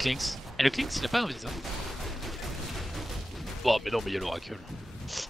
Et le Clinks, il a pas un visa Oh, mais non, mais il y a l'oracle.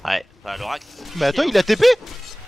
Ouais, bah, l'oracle. Mais attends, il a TP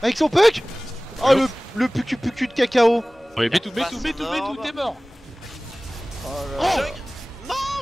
Avec son puck Oh le, le pucu pucu de cacao Ouais, mets tout, mets pas tout, mets son tout, mets tout, t'es mort Jug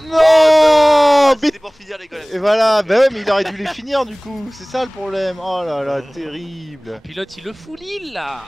Non mais- C'était pour finir les golems. Et voilà, bah ouais, mais il aurait dû les finir du coup, c'est ça le problème. Oh là là, terrible. Pilote, il le fout l'île là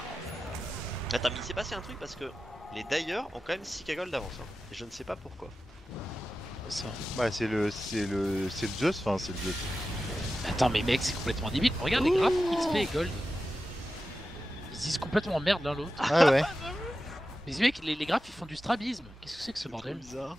Attends, mais il s'est passé un truc parce que les Dire ont quand même 6 cagoles d'avance. hein. Et je ne sais pas pourquoi. Ça. Ouais, c'est le, c'est le, c'est le Zeus, enfin c'est le Zeus. Attends, mais mec, c'est complètement débile. Regarde les graphes XP et Gold. Ils se disent complètement en merde l'un l'autre. Ah ouais. Mais ces mecs, les, les graphes ils font du strabisme. Qu'est-ce que c'est que ce bordel bizarre.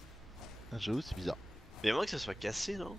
Ah, J'avoue, c'est bizarre. Mais moins que ça soit cassé, non?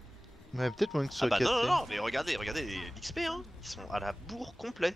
Mais peut-être moins que ce soit Ah bah cassé. non, non, non, mais regardez, regardez les l'XP, hein. Ils sont à la bourre complet.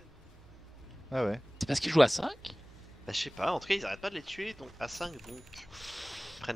Ah ouais. C'est parce qu'ils jouent à 5 Bah, je sais pas, en tout cas, ils arrêtent pas de les tuer, donc à 5, donc.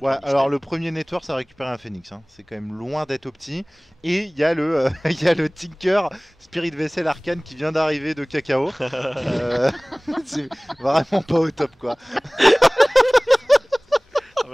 Ouais, alors le premier network, ça a récupéré un phoenix. Hein. C'est quand même loin d'être opti. Et il y a le, euh, il y a le Tinker Spirit Vessel Arcane qui vient d'arriver de Cacao. Euh, c'est vraiment pas au top quoi.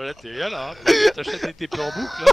Ah voilà, t'es bien là. hein. T'achètes des TP en boucle là.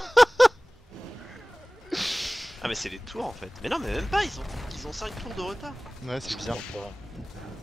Ah, mais c'est les tours en fait. Mais non, mais même pas, ils ont, ils ont 5 tours de retard. Ouais, c'est bizarre.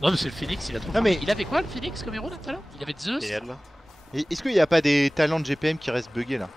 Non, mais c'est le Phoenix, il a trop. Non, mais- Il avait quoi le Phoenix comme héros là tout à l'heure? Il avait Zeus Et elle Et est-ce qu'il n'y a pas des talents de GPM qui restent buggés là?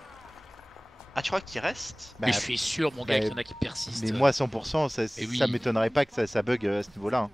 Ah, tu crois qu'il reste? Bah, Mais je suis sûr, mon gars, bah, qu'il y en a qui persistent. Mais moi 100%, ça, oui. ça m'étonnerait pas que ça, ça bug euh, à ce hein.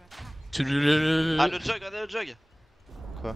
Le- le- le- Ah, le jug, regardez le jug Quoi?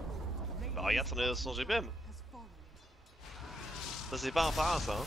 Bah, regarde son, son GPM. Ça, c'est pas un par un, ça, hein.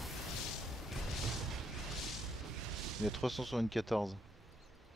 Il y a 374.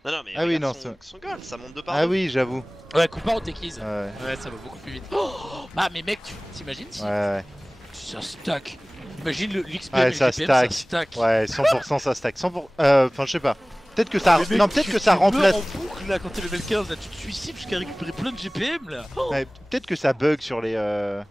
Non, non, mais Ah oui, non, son, ça- son goal, ça monte de par Ah oui, j'avoue. Ouais, comparé au Techies. Ouais, ouais. Ouais, ça va beaucoup plus vite. Oh bah, mais mec, tu t'imagines si Ouais, ouais. ça stack? Imagine l'XP Ouais, ça stack. ça stack. Ouais, 100% ça stack. 100%. euh, Enfin, je sais pas. Peut-être que ça. Non, peut-être que ça remplace. en boucle là quand t'es level 15 là, tu te suicides jusqu'à récupérer plein de GPM là. Oh Ouais, peut-être que ça bug sur les. euh,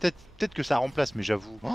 Peut-être que ça remplace, mais j'avoue. Oh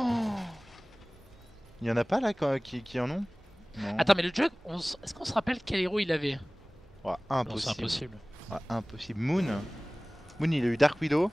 Il y en a pas là qui, qui en ont? Non. Attends, mais le jug, on s- est-ce qu'on se rappelle quel héros il avait? Ouais, Non, c'est impossible. impossible. Ouais, impossible. Moon. Moon, il a eu Dark Widow.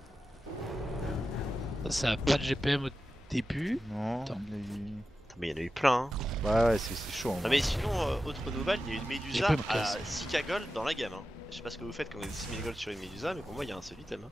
Ça a pas de GPM au début. Non. Attends. il a eu- Putain, Mais il y en a eu plein, hein. Ouais, ouais, c'est chaud. vrai. mais sinon, euh, autre nouvelle, il y a une Médusa à casser. 6k gold dans la gamme, hein. Je sais pas ce que vous faites quand vous avez 6000 gold sur une Médusa, mais pour moi, il y a un seul item. Hein.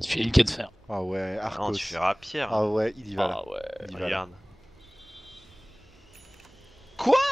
Tu fais une quête de fer. Ah ouais, Non, Arcos. tu fais Rapière. Ah ouais, il y va là. Ah ouais. Il y va là. Regarde.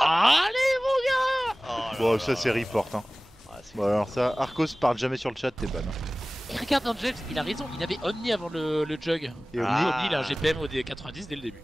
Allez mon gars Oh Bon, là. ça c'est report. Hein. Ah, Bon, alors ça, Arcos parle jamais sur le chat, t'es ban. hein. Et regarde Angel, il a raison, il avait Omni avant le, le jug. Et Omni, Ah. Omni il a un GPM au D90 dès le début.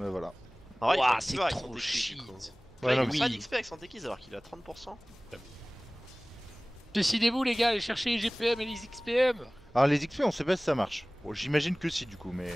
ouais, voilà. Fait c'est trop shit. Ouais, Là, non, il mais- a pas oui. d'XP avec son alors qu'il a 30%. Décidez-vous les gars, allez chercher les GPM et les XPM Alors les XP, on sait pas si ça marche. Bon, J'imagine que si du coup, mais.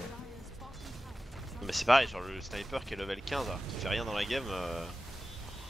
Mais c'est pareil, genre le sniper qui est level 15 alors qu'il fait rien dans la game, euh,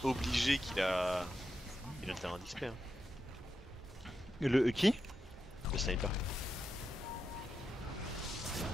obligé qu'il a. Il a le terrain d'XP, hein, Le euh, qui? Le sniper.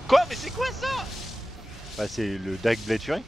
Quoi Mais c'est quoi ça? Bah c'est le Dag Blade Fury.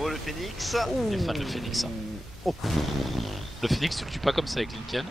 Oh le phoenix Il est fan de Phoenix. hein. Oh. Le Phoenix, tu le tues pas comme ça avec Lincoln.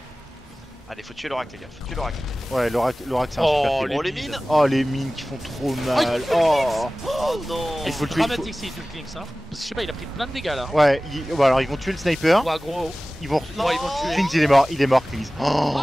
Allez, faut tuer l'oracle, les gars, faut tuer l'oracle. Ouais, l'oracle, l'oracle c'est un oh, super Oh, les mines Oh, les mines qui font trop mal oh. oh, non Il faut le tuer. dramatique tue le Klinks, Parce que je sais pas, il a pris plein de dégâts là. Ouais, il... alors ils vont tuer le sniper. Ouais, gros. Ils vont. Non. Ouais, ils vont tuer. Klinks, il est mort, il est mort, Klinks. Oh, oh,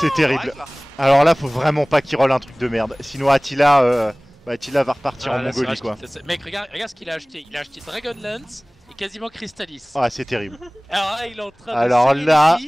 c'est terrible. Alors là, faut vraiment pas qu'il roll un truc de merde. Sinon, Attila, euh... Bah, Attila va repartir en Mongolie quoi. Mec, regarde, regarde ce qu'il a acheté. Il a acheté Dragon Lance et quasiment Crystallis. Ah, c'est terrible. alors là, il est en train. Alors là.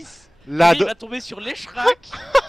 Il va tomber sur l'échrac.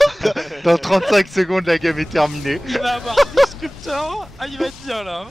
Dans 35 secondes, la game est terminée. Il va avoir un Disruptor. Ah, il va être bien là.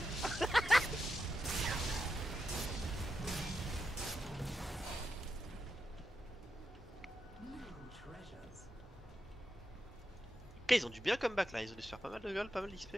Ok, ils ont du bien comeback là, ils ont dû se faire pas mal de gold, pas mal d'XP.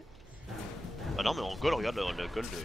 Bah non, mais en goal, regarde le, le goal de.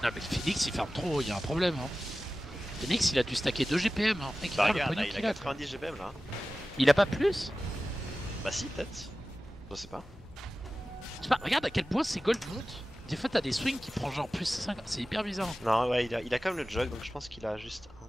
Ah, mais Phoenix il ferme trop, il y a un problème hein. Phoenix il a dû stacker 2 GPM. Hein. Mec, Bah regarde là, il a qu'il a. 90 GBM là. Il a pas plus Bah si, peut-être. Je sais pas. Je sais pas, regarde à quel point ces gold montent. Des fois t'as des swings qui prennent genre plus 5, c'est hyper bizarre. Non, ouais, il a, il a quand même le jog, donc je pense qu'il a juste un.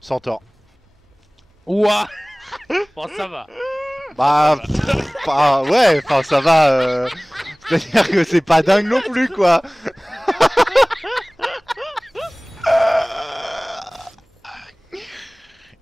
Centaure. Ouah Bon ça va. Bah, bah, ouais, enfin ça va. euh, C'est-à-dire que c'est pas dingue non plus quoi.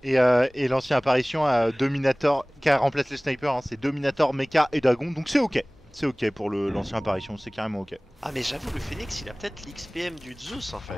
Et, euh, et l'ancien apparition à Dominator, qui a remplacé les snipers, hein, c'est Dominator, Mecha et Dragon, donc c'est ok. C'est ok pour l'ancien apparition, c'est carrément ok. Ah, mais j'avoue, le Phoenix, il a peut-être l'XPM du Zeus en fait.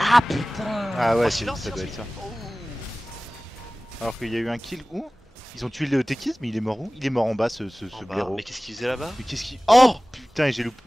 Ah putain Ah ouais, Oh, ça doit être ça. Oh. Alors qu'il y a eu un kill où Ils ont tué le Tekis, mais il est mort où? Il est mort en bas ce, ce, ce En bas. blaireau. Mais qu'est-ce qu'il faisait là-bas? Mais qu'est-ce qui. Oh putain, j'ai loupé.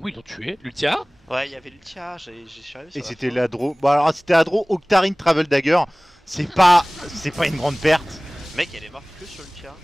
Comment ils l'ont tué Lutia Ouais, il y avait l'Ultia, j'ai sur Et c'était l'Adro. Bon alors c'était Adro, Octarine, Travel Dagger. C'est pas, c'est pas une grande perte. Mec, elle est morte que sur l'Ultia.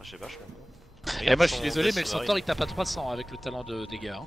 Ah, je sais pas, je comprends. Eh moi je suis désolé mais le Centaure il tape à 300 avec le talent de dégâts. hein.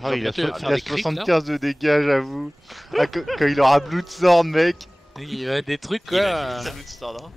Ah, il a, bientôt so- faire il a des crits, 75 de dégâts, j'avoue. Ah, quand, il aura Bloodthorn, mec. Il y a des trucs Il quoi. a loot stand, hein.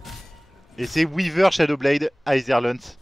Et c'est Weaver, Shadowblade, Iserlunt. Nice.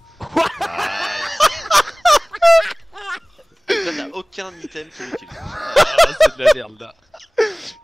Là, t'as aucun item qui est utile. Ah, c'est de la merde là.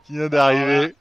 Qui vient d'arriver.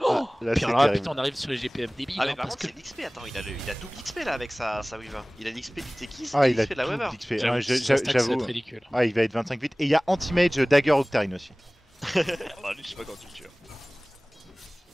Oh là, Puis c'est alors là, putain on arrive sur les GPM débiles Ah, hein, mais par parce contre, que c'est l'XP. Attends, il a, le, il a double XP là avec sa, sa Weaver. Il a l'XP du Tekis Ah, et il a l'XP de la Weaver. J'avoue, Ah, J'avoue. Ah, il va être 25 vite. Et il y a Anti-Mage, Dagger, Octarine aussi. Ah, lui, je sais pas quand tu le tues.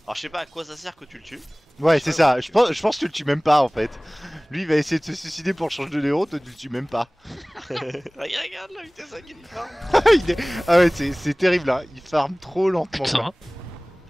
Alors, je sais pas à quoi ça sert que tu le tues. Ouais, c'est ça. Je pense, je pense que tu le tues même pas en fait. Lui, il va essayer de se suicider pour changer de héros. Toi, tu le tues même pas. regarde, regarde la vitesse à laquelle il part. Il est- Ah ouais, c'est c'est terrible là. Il farm trop lentement. quoi. Putain.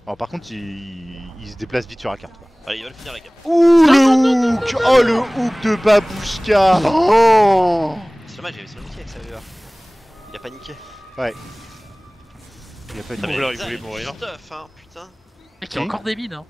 Alors par contre, il... il se déplace vite sur la carte. Quoi. Allez, il va le finir la gamme. Ouh le hook Oh le hook de Babouchka Oh C'est dommage, il avait son ulti avec sa Weaver. Il a paniqué. Il a Ah, alors, il voulait mourir. Stuff, hein, putain. Mec il y a encore des mines hein.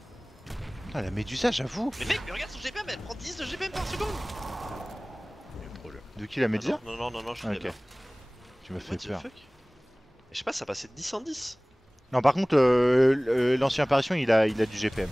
Ah, la Médusa, j'avoue. Mais mec, mais regarde son GPM, elle prend 10 de GPM par seconde. De qui la Médusa Non, non, non, non, je suis Ah, Ok. d'accord. Tu m'as fait peur. Je sais pas, ça passait de 10 en 10. Non, par contre, euh, le- l'ancien apparition, il a, il a du GPM.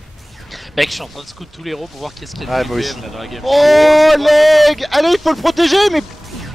Mec je suis en train de scout tous les héros pour voir qu'est-ce qu'il y a Ah, de moi GPM aussi. là dans la game. Oh, leg Allez, il faut le protéger, mais.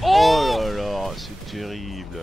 Oh Oh là là, c'est terrible.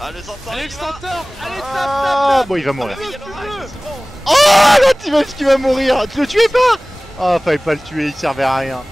Ah, le centaure, Allez le centaure Allez tape Ah, bon, il va Ah, mourir. mais oui, il y a le rail, c'est bon. Oh, l'anti qui va mourir Tu le tuais pas Ah, fallait pas le tuer, il servait à rien.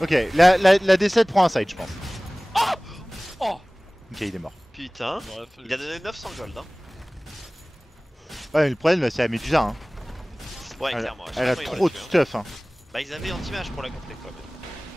Ok, la, la, la D7 prend un side, je pense. Oh Ok, il est mort. Putain, il a donné 900 gold. Hein. Ouais, mais le problème, là, c'est la Médusa. Hein. Ouais, Elle, clairement. elle a trop de hein. stuff. Hein. Bah, ils avaient anti-mage pour la contrer quoi. mais-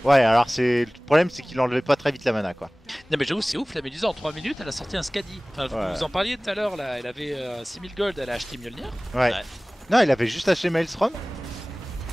Ouais, alors c'est le problème, c'est qu'il enlevait pas très vite la mana, quoi. Non mais j'avoue c'est ouf la Médusa en 3 minutes elle a sorti un Skadi. Enfin Ouais. vous en parliez tout à l'heure là, elle avait euh, 6000 gold, elle a acheté Mjolnir. Ouais. Ouais. Non, il avait juste acheté Maelstrom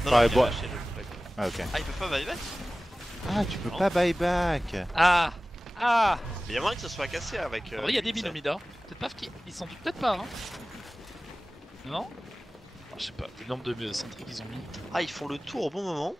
Non, Ouais, non, bon. lâché le- Ah, ok. Ah, il peut pas buyback Ah, tu peux Non. pas buyback. Ah Ah Mais il y a moyen que ça soit cassé avec. En euh, vrai il y a des mines au. Peut-être pas qu'ils ils s'en doutent peut-être pas hein. Non? Je sais pas, le nombre de euh, sentries qu'ils ont mis. Ah, ils font le tour au bon moment.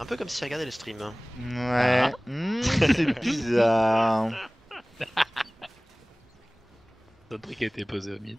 Un peu comme s'ils regardaient le stream. Ouais. Hmm, c'est bizarre. Sentry qui a été posé au mid.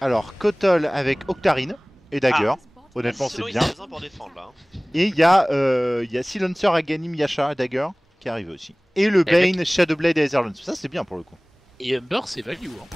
Alors, Kotol avec Octarine et Dagger. Honnêtement, c'est bien. ont besoin pour défendre là. hein. Et il y a, euh, il y a Silencer, Aganim, Yasha, Dagger qui arrive aussi. Et le. Bane, Shadowblade et Etherlands. Ça, c'est bien pour le coup. Et Humber c'est value hein.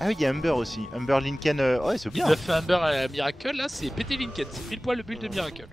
Ah oui, il y a Humber aussi. Humber Lincoln. euh, Ouais, c'est Il bien. a fait Humber à Miracle là, c'est pété Lincoln, c'est pile poil le build de Miracle.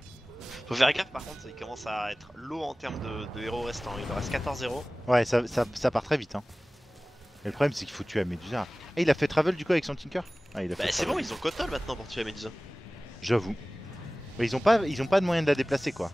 Faut faire gaffe par contre, il commence à être low en termes de, de héros restants. Il lui reste 14 héros. Ouais, ça, ça, ça part très vite. Hein. Et le problème, c'est qu'il faut tuer à Medusa. Et il a fait Travel du coup avec son Tinker? Ah, il a Bah, fait c'est bon, ils ont Kotol maintenant pour tuer Medusa. J'avoue. Mais ils ont pas, ils ont pas de moyen de la déplacer quoi.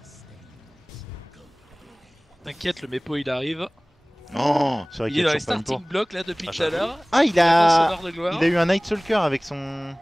T'inquiète, le Mepo il arrive. Oh, c'est vrai Il qu'il est dans a les starting blocks là depuis Ah, tout à l'heure. Ah, il Il a il a eu un Night Stalker avec son.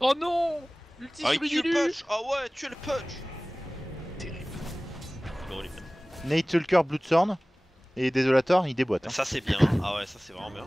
Oh non L'ulti Ah, il tue le punch? Ah ouais, tue le punch Terrible. Il Night Stalker Bloodthorn et Desolator, il déboîte. Hein. Ça c'est bien. Ah ouais, ça c'est vraiment bien.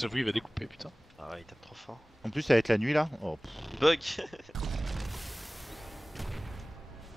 J'avoue, il va découper, putain. Ah ouais, il tape trop fort. En plus, ça va être la nuit là. Oh, Bug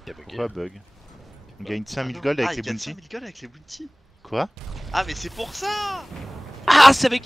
Il a bugué. pourquoi bug? On gagne Ah 5000 non. gold avec les gagne bounty. 5000 gold avec les bounty Quoi? Ah, mais c'est pour ça Ah, c'est avec.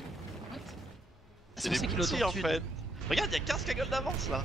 C'est pour les bounty en fait Regarde, il y a 15 gold d'avance là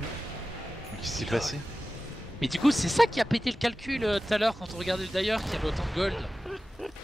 Qu'est-ce qui s'est passé? Mais du coup, c'est ça qui a pété le calcul euh, tout à l'heure quand on regardait d'ailleurs qu'il y avait autant de gold.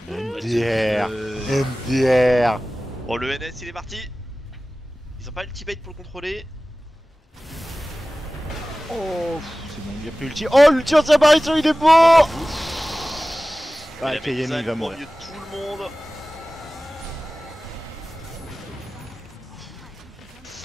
MDR Euh, MDR Oh, le NS il est parti Ils ont pas l'ultimate pour le contrôler. Oh, c'est bon, il n'y a plus l'ulti. Oh, l'ulti en apparition, il est beau Ah, il Kayemi, il va mourir. de tout le monde.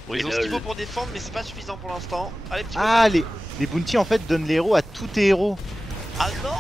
Bon, ils ont ce qu'il faut pour défendre, mais c'est pas suffisant pour l'instant. Allez, petit Ah, les, les bounty en fait donnent les héros à tous tes héros. Ah non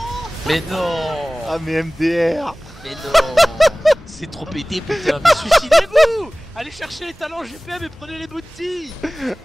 Mais non Ah, mais MDR Mais non C'est trop pété, putain Mais suicidez-vous Allez chercher les talents GPM et prenez les bounty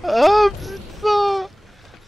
Ah, putain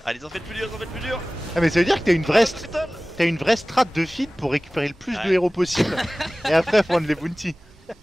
Allez, ils en faites plus dur, ils en faites plus dur Ah, mais ça veut dire que t'as une vraie, Triton t'as une vraie strat de feed pour récupérer le plus de héros possible. et après prendre les bounty.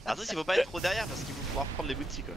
Attends, il faut pas être trop derrière parce qu'il faut pouvoir prendre les bounty quoi.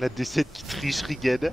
La D7 qui triche Riged.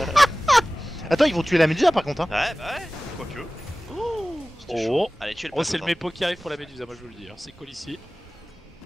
Attends, ils vont tuer la Médusa par contre. Hein. Ouais, bah ouais, quoique. Oh, c'était chaud. Oh Allez, tuez le Oh, c'est le mépo qui arrive pour la méduse, moi je vous le dis. hein. C'est Cole ici.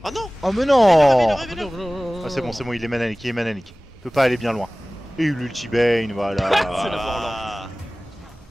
Oh non Oh, mais non. Ah, c'est bon, c'est bon, il est mananique, il est mananique. Il peut pas aller bien loin. Et l'ulti Bane, voilà.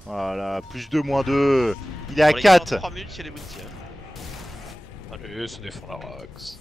Voilà. voilà, plus 2, moins 2. Il est à Bon, les gars, 4. 3 minutes chez les bounty. hein. Allez, ça défend la Rax.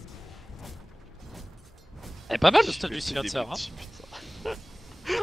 Elle est pas mal le stade du silencer, hein.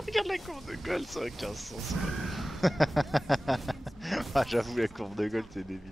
Regarde la courbe de goal, ça a aucun sens. Ah, j'avoue, la courbe de gold, c'est débile.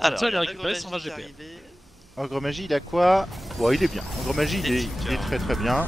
Alors, Ça, il a il y a récupéré Dragon son Magic 20 qui est GP. Ogre Magie, il a quoi Bon, il est bien. Ogre Magie, il est, il est très très bien.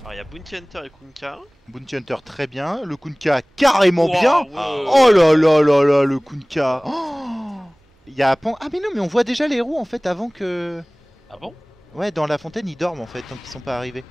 Alors, il y a Bounty Hunter et Kunka. Bounty Hunter, très bien. Le Kunka, carrément Wow, bien. Oh là là là là, le Kunka. Oh il y a Pan- Ah, mais non, mais on voit déjà les héros en fait avant que. Ah bon? Ouais, dans la fontaine, ils dorment en fait tant qu'ils sont pas arrivés.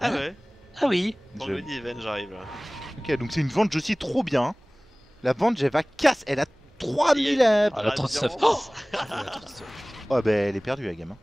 Ah Hein ouais Ah oui Dans Je- le event, j'arrive là. Ok, donc c'est une vente aussi trop bien. La vente, elle va casse. Elle a 3000 à... Ah, la 39. Oh, bah elle est perdue la gamme. hein.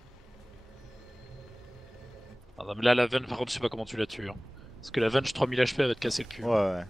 Ah non, mais là, la Venge, par contre, je sais pas comment tu la tues. hein. Parce que la Venge 3000 HP, elle va te casser le cul. Ouais, ouais.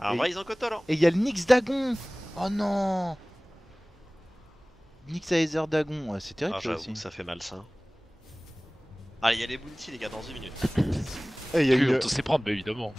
Alors, en Et- vrai, ils ont cotol hein. Et il y a le Nyx Dagon. Oh non. Nyx Aether Dagon. Ouais, c'est terrible Ah, aussi. ça fait mal ça. Allez, il y a les bounty, les gars, dans une minute. Et il y a une, on te sait prendre, mais évidemment.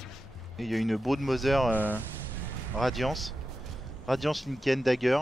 et il y a une Brood Mother euh, Radiance. Radiance Linken Dagger.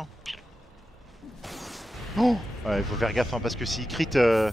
Oh Ouais, il faut faire gaffe hein, parce que s'il crit. euh,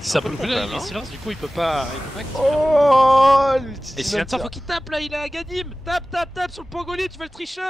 Ça peut il est hein. silence, du coup, il peut pas. Il peut pas activer. Oh Et faut qu'il tape là, il a Ganim Tape, tape, tape sur le pangolier, tu fais le trichot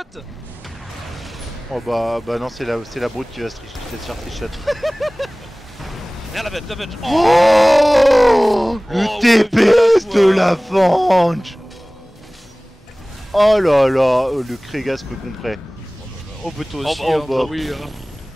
Oh bah, bah non, c'est la, c'est la Brood qui va se, faire trichot. Regarde la Venge, la Oh Oh Le Oh, TPS ouais, de ouais. la Venge Oh là là oh, Le Kregas me comprend. Oh bah toi Oh, aussi, bah, hein, bah. bah oui hein.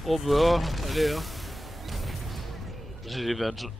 Oh bah, allez hein J'ai les. Ils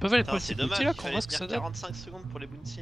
peuvent aller prendre c'est ces dommage, bounty là, qu'on voit ce que ça donne 45 secondes pour les bounty.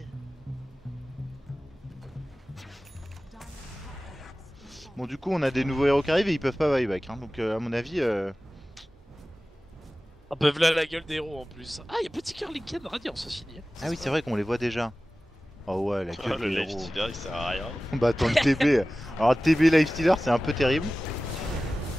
Bon du coup on a des nouveaux héros qui arrivent et ils peuvent pas buyback hein, donc euh, à mon avis euh, Ah peuvent là la gueule des héros en plus. Ah y'a Petit Cœur Lincoln Radiance aussi. Ah oui c'est vrai qu'on les voit déjà Oh ouais la Oh, gueule le live stealer, il sert à rien. Bah attends le TB Alors TB Lifestealer c'est un peu terrible.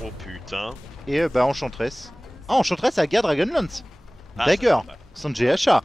Oh putain. Et euh, bah Enchantress Ah Enchantress à Ga Dragonlance. Ah, Dagger. Sanjay Hacha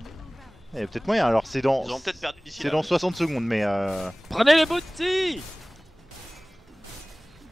Il y a. Peut-être moyen. Alors c'est dans Ils ont peut-être perdu d'ici C'est dans 60 secondes mais euh... Prenez les bounty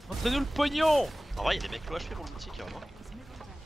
Montrez-nous le pognon! En vrai, il y a des mecs low HP pour le bounty carrément.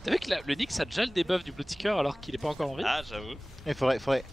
T'as vu que la- le Nyx a déjà le debuff du Blue Ticker alors qu'il est pas encore en vie? Ah, j'avoue. Il faudrait, faudrait...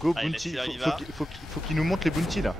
Go il Bounty, faut, faut qu'il faut qu'il- faut qu'il nous montre les bounty là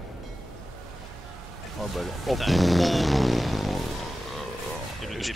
Oh bah là. Oh, Putain,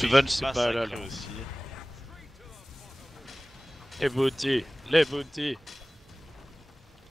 le venge, c'est pas là, là. aussi. Les bounty Les bounty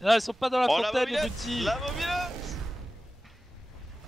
Ah ils sont pas dans la Oh, la fontaine les bounty La mobilette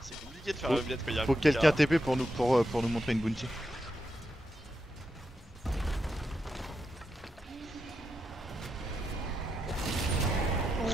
C'est compliqué de faire Faut- la mobilette quand il y a un Faut quelqu'un. TP pour nous, pour, euh, pour nous montrer une bounty.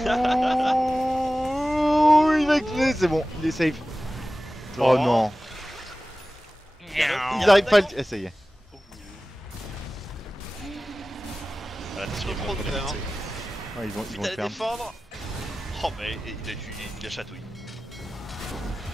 Oh, il va exploser, c'est bon, il est safe. Oh Oh. non. Ils arrivent pas à le... eh, ça y est. Le hein. Ouais, ils vont, ils vont le défendre. Oh, mais il a, il a chatouille.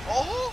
Oh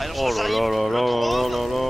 Allez, Oh là là là là là là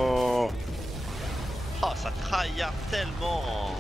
Oh, ça tryhard tellement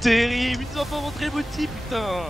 Terrible, ils nous ont pas montré Bouti, putain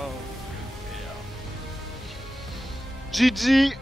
GG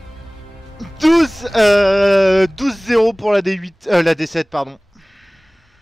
12 euh, 12-0 pour la D8, euh, la D7 pardon.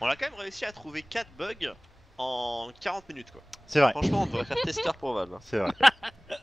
On a quand même réussi à trouver 4 bugs en 40 minutes quoi. C'est vrai, Franchement, on devrait faire testeur pour Valve. hein. c'est vrai.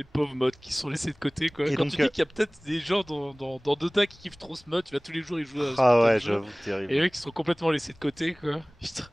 Les pauvres mods qui sont laissés de côté quoi. Et Quand donc, tu euh, dis qu'il y a peut-être des gens dans, dans, dans Dota qui kiffent trop ce mode, tu vas tous les jours ils jouent à ce Ah ouais, j'avoue, terrible. Et eux qui sont complètement laissés de côté quoi. Putain.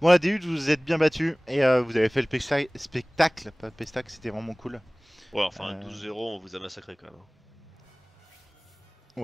Bon, la D8, vous vous êtes bien battu et euh, vous avez fait le spectacle, pas pestacle, c'était vraiment cool. Ouais, enfin, Euh. 12-0, on vous a massacré quand même.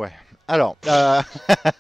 hein. Alors, euh...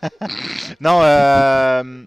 non, euh...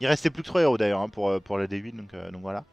il restait plus que 3 héros d'ailleurs hein, pour, euh, pour la D8, donc, euh, donc voilà.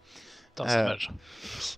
Putain, c'est Euh.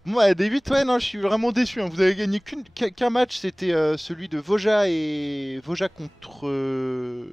Moi, la D8, ouais, non, je suis vraiment déçu. hein. Vous avez gagné qu'une- qu'un match, c'était euh, celui de Voja et Voja contre euh,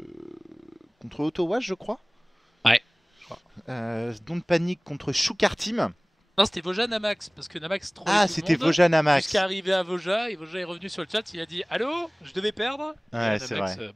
contre Ottawa, je crois. Euh, Don't Panic contre Shukar Team. Non, c'était Voja Namax, parce que Namax trollait Ah, c'était Voja Namax. Jusqu'à arriver à Voja, et Voja est revenu sur le chat, il a dit Allô Je devais perdre Ouais, c'est vrai. euh.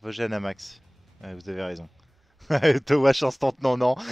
Voja Namax. Ouais, vous avez raison. Towash instant, non, non.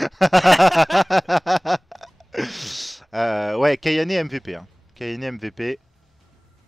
Euh, ouais, Kayane MVP. Hein. Kayane MVP.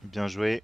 Bien joué.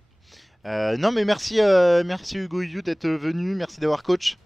Euh, non, mais merci, euh, merci Hugo Yu d'être venu. Merci d'avoir coach.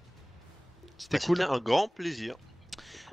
C'était Bah, cool. C'était un grand plaisir.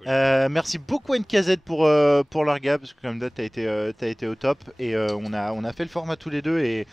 Euh, merci beaucoup NKZ pour, euh, pour parce que comme d'hab, t'as été, euh, t'as été au top. Et euh, on, a, on a fait le format tous les deux. Et,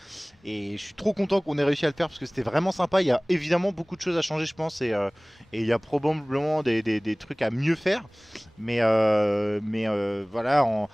et je suis trop content qu'on ait réussi à le faire, parce que c'était vraiment sympa. Il y a évidemment beaucoup de choses à changer, je pense. Et euh, et il y a probablement des, des- des trucs à mieux faire. Mais, mais voilà, on-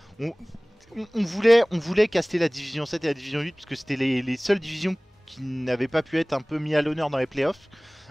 on voulait, on voulait caster la division 7 et la division 8, parce que c'était les, les seules divisions qui n'avaient pas pu être un peu mis à l'honneur dans les playoffs.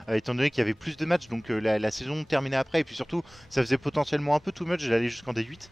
Euh, étant donné qu'il y avait plus de matchs, donc euh, la, saison terminait après, et puis surtout ça faisait potentiellement un peu too much d'aller jusqu'en D8.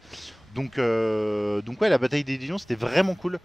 Donc, euh, donc ouais, la bataille des divisions c'était vraiment cool.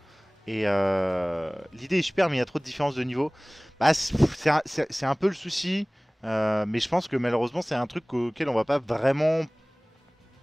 Et euh, l'idée est super, mais il y a trop de différences de niveau. Bah, c'est un, un peu le souci, mais je pense que malheureusement c'est un truc auquel on va pas vraiment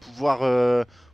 pouvoir,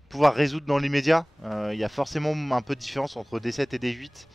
pouvoir résoudre dans l'immédiat. Il y a forcément un peu de différence entre D7 et D8.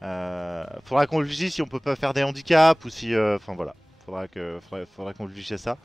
Euh, faudra qu'on réfléchisse si on peut pas faire des handicaps ou si. Enfin voilà, faudra que faudra, faudra qu'on réfléchisse à ça.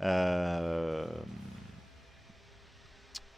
Euh,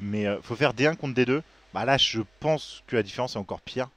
Mais euh, faut faire D1 contre D2. Bah là, je pense que la différence est encore pire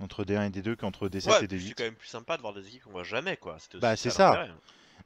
entre D1 et D2 qu'entre D7 Ouais, et puis c'est D8. quand même plus sympa de voir des équipes qu'on voit jamais quoi. Bah, c'est ça.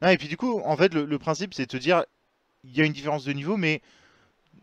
Non, et puis du coup, en fait, le, le principe, c'est de te dire, il y a une différence de niveau, mais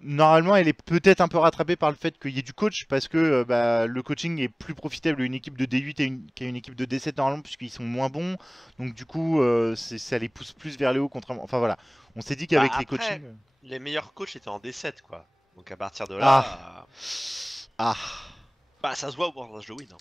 normalement, elle est peut-être un peu rattrapée par le fait qu'il y ait du coach, parce que euh, bah, le coaching est plus profitable à une équipe de D8 et une- qu'à une équipe de D7 normalement, puisqu'ils sont moins bons. Donc du coup, euh, c'est- ça les pousse plus vers le haut, contrairement. Enfin voilà, on s'est dit qu'avec Bah, les après, coachings. euh, Les meilleurs coachs étaient en D7 quoi. Donc à partir de là, euh, Ah, bah ça se voit au World de Win. hein.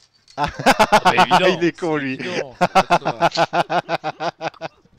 Bah, évident, il est con lui. évident.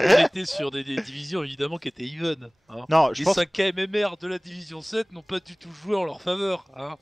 On était sur des, des divisions évidemment qui étaient even. Hein. Non, je Les pense. 5 KMMR de la division 7 n'ont pas du tout joué en leur faveur. Hein.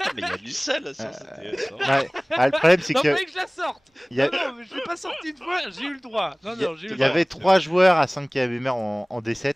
Ah, mais il y a du sel sur Euh, cette TS, hein. Ouais. Ah, le problème, c'est Non, que fallait que je la sorte il y, a- Non, non, mais je l'ai pas sorti une fois, j'ai eu le droit Non, il y a- non, j'ai eu le il y avait droit. trois joueurs à 5 KMR en, en D7,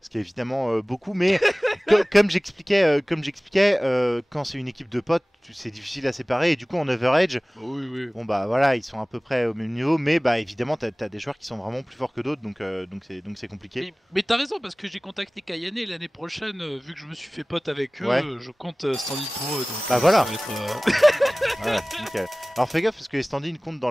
ce qui est évidemment euh, beaucoup, mais co- comme j'expliquais, euh, comme j'expliquais, euh, quand c'est une équipe de potes, c'est difficile à séparer, et du coup en overage, Bah Oui, oui. bon bah voilà, ils sont à peu près au même niveau, mais bah évidemment t'as as des joueurs qui sont vraiment plus forts que d'autres, donc euh, donc c'est donc c'est compliqué. Mais, mais t'as raison, parce que j'ai contacté Kayane l'année prochaine, euh, vu que je me suis fait pote avec eux, Ouais. euh, je compte euh, stand-in pour eux. Donc, Bah euh, voilà. ça va être, euh, Voilà, nickel. Alors fais gaffe parce que les stand-in comptent dans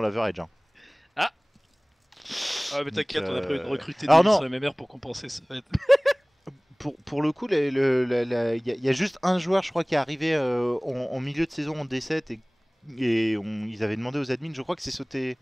l'overage. Hein. Ah, mais t'inquiète, on a prévu de euh, recruter alors des non. sur MMR pour compenser, ça va être... Pour, pour le coup, il y, a- il y a juste un joueur, je crois, qui est arrivé euh, en, en milieu de saison en D7 et, et on- ils avaient demandé aux admins, je crois que c'est Soté-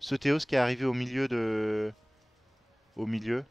Sotéos qui est arrivé au milieu de. Au milieu.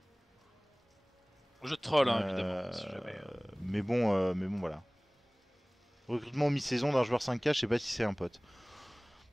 Je troll, hein, Euh, évidemment, si jamais. Mais bon, euh, mais bon, voilà. Recrutement mi-saison d'un joueur 5K, je sais pas si c'est un pote.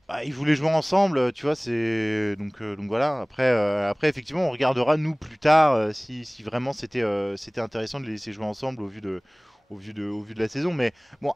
Bah, ils voulaient jouer ensemble, tu vois, c'est donc euh, donc voilà. Après, euh, après effectivement, on regardera nous plus tard euh, si, si vraiment c'était euh, intéressant de les laisser jouer ensemble au vu de au vu de au vu de la saison. Mais bon,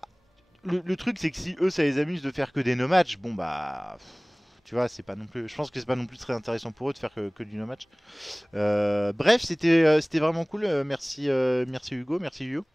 le, truc c'est que si eux ça les amuse de faire que des no matchs, bon bah tu vois, c'est pas non plus. Je pense que c'est pas non plus très intéressant pour eux de faire que, que du no match. Euh, bref, c'était euh, vraiment cool. Euh, merci, euh, merci Hugo, merci Hugo.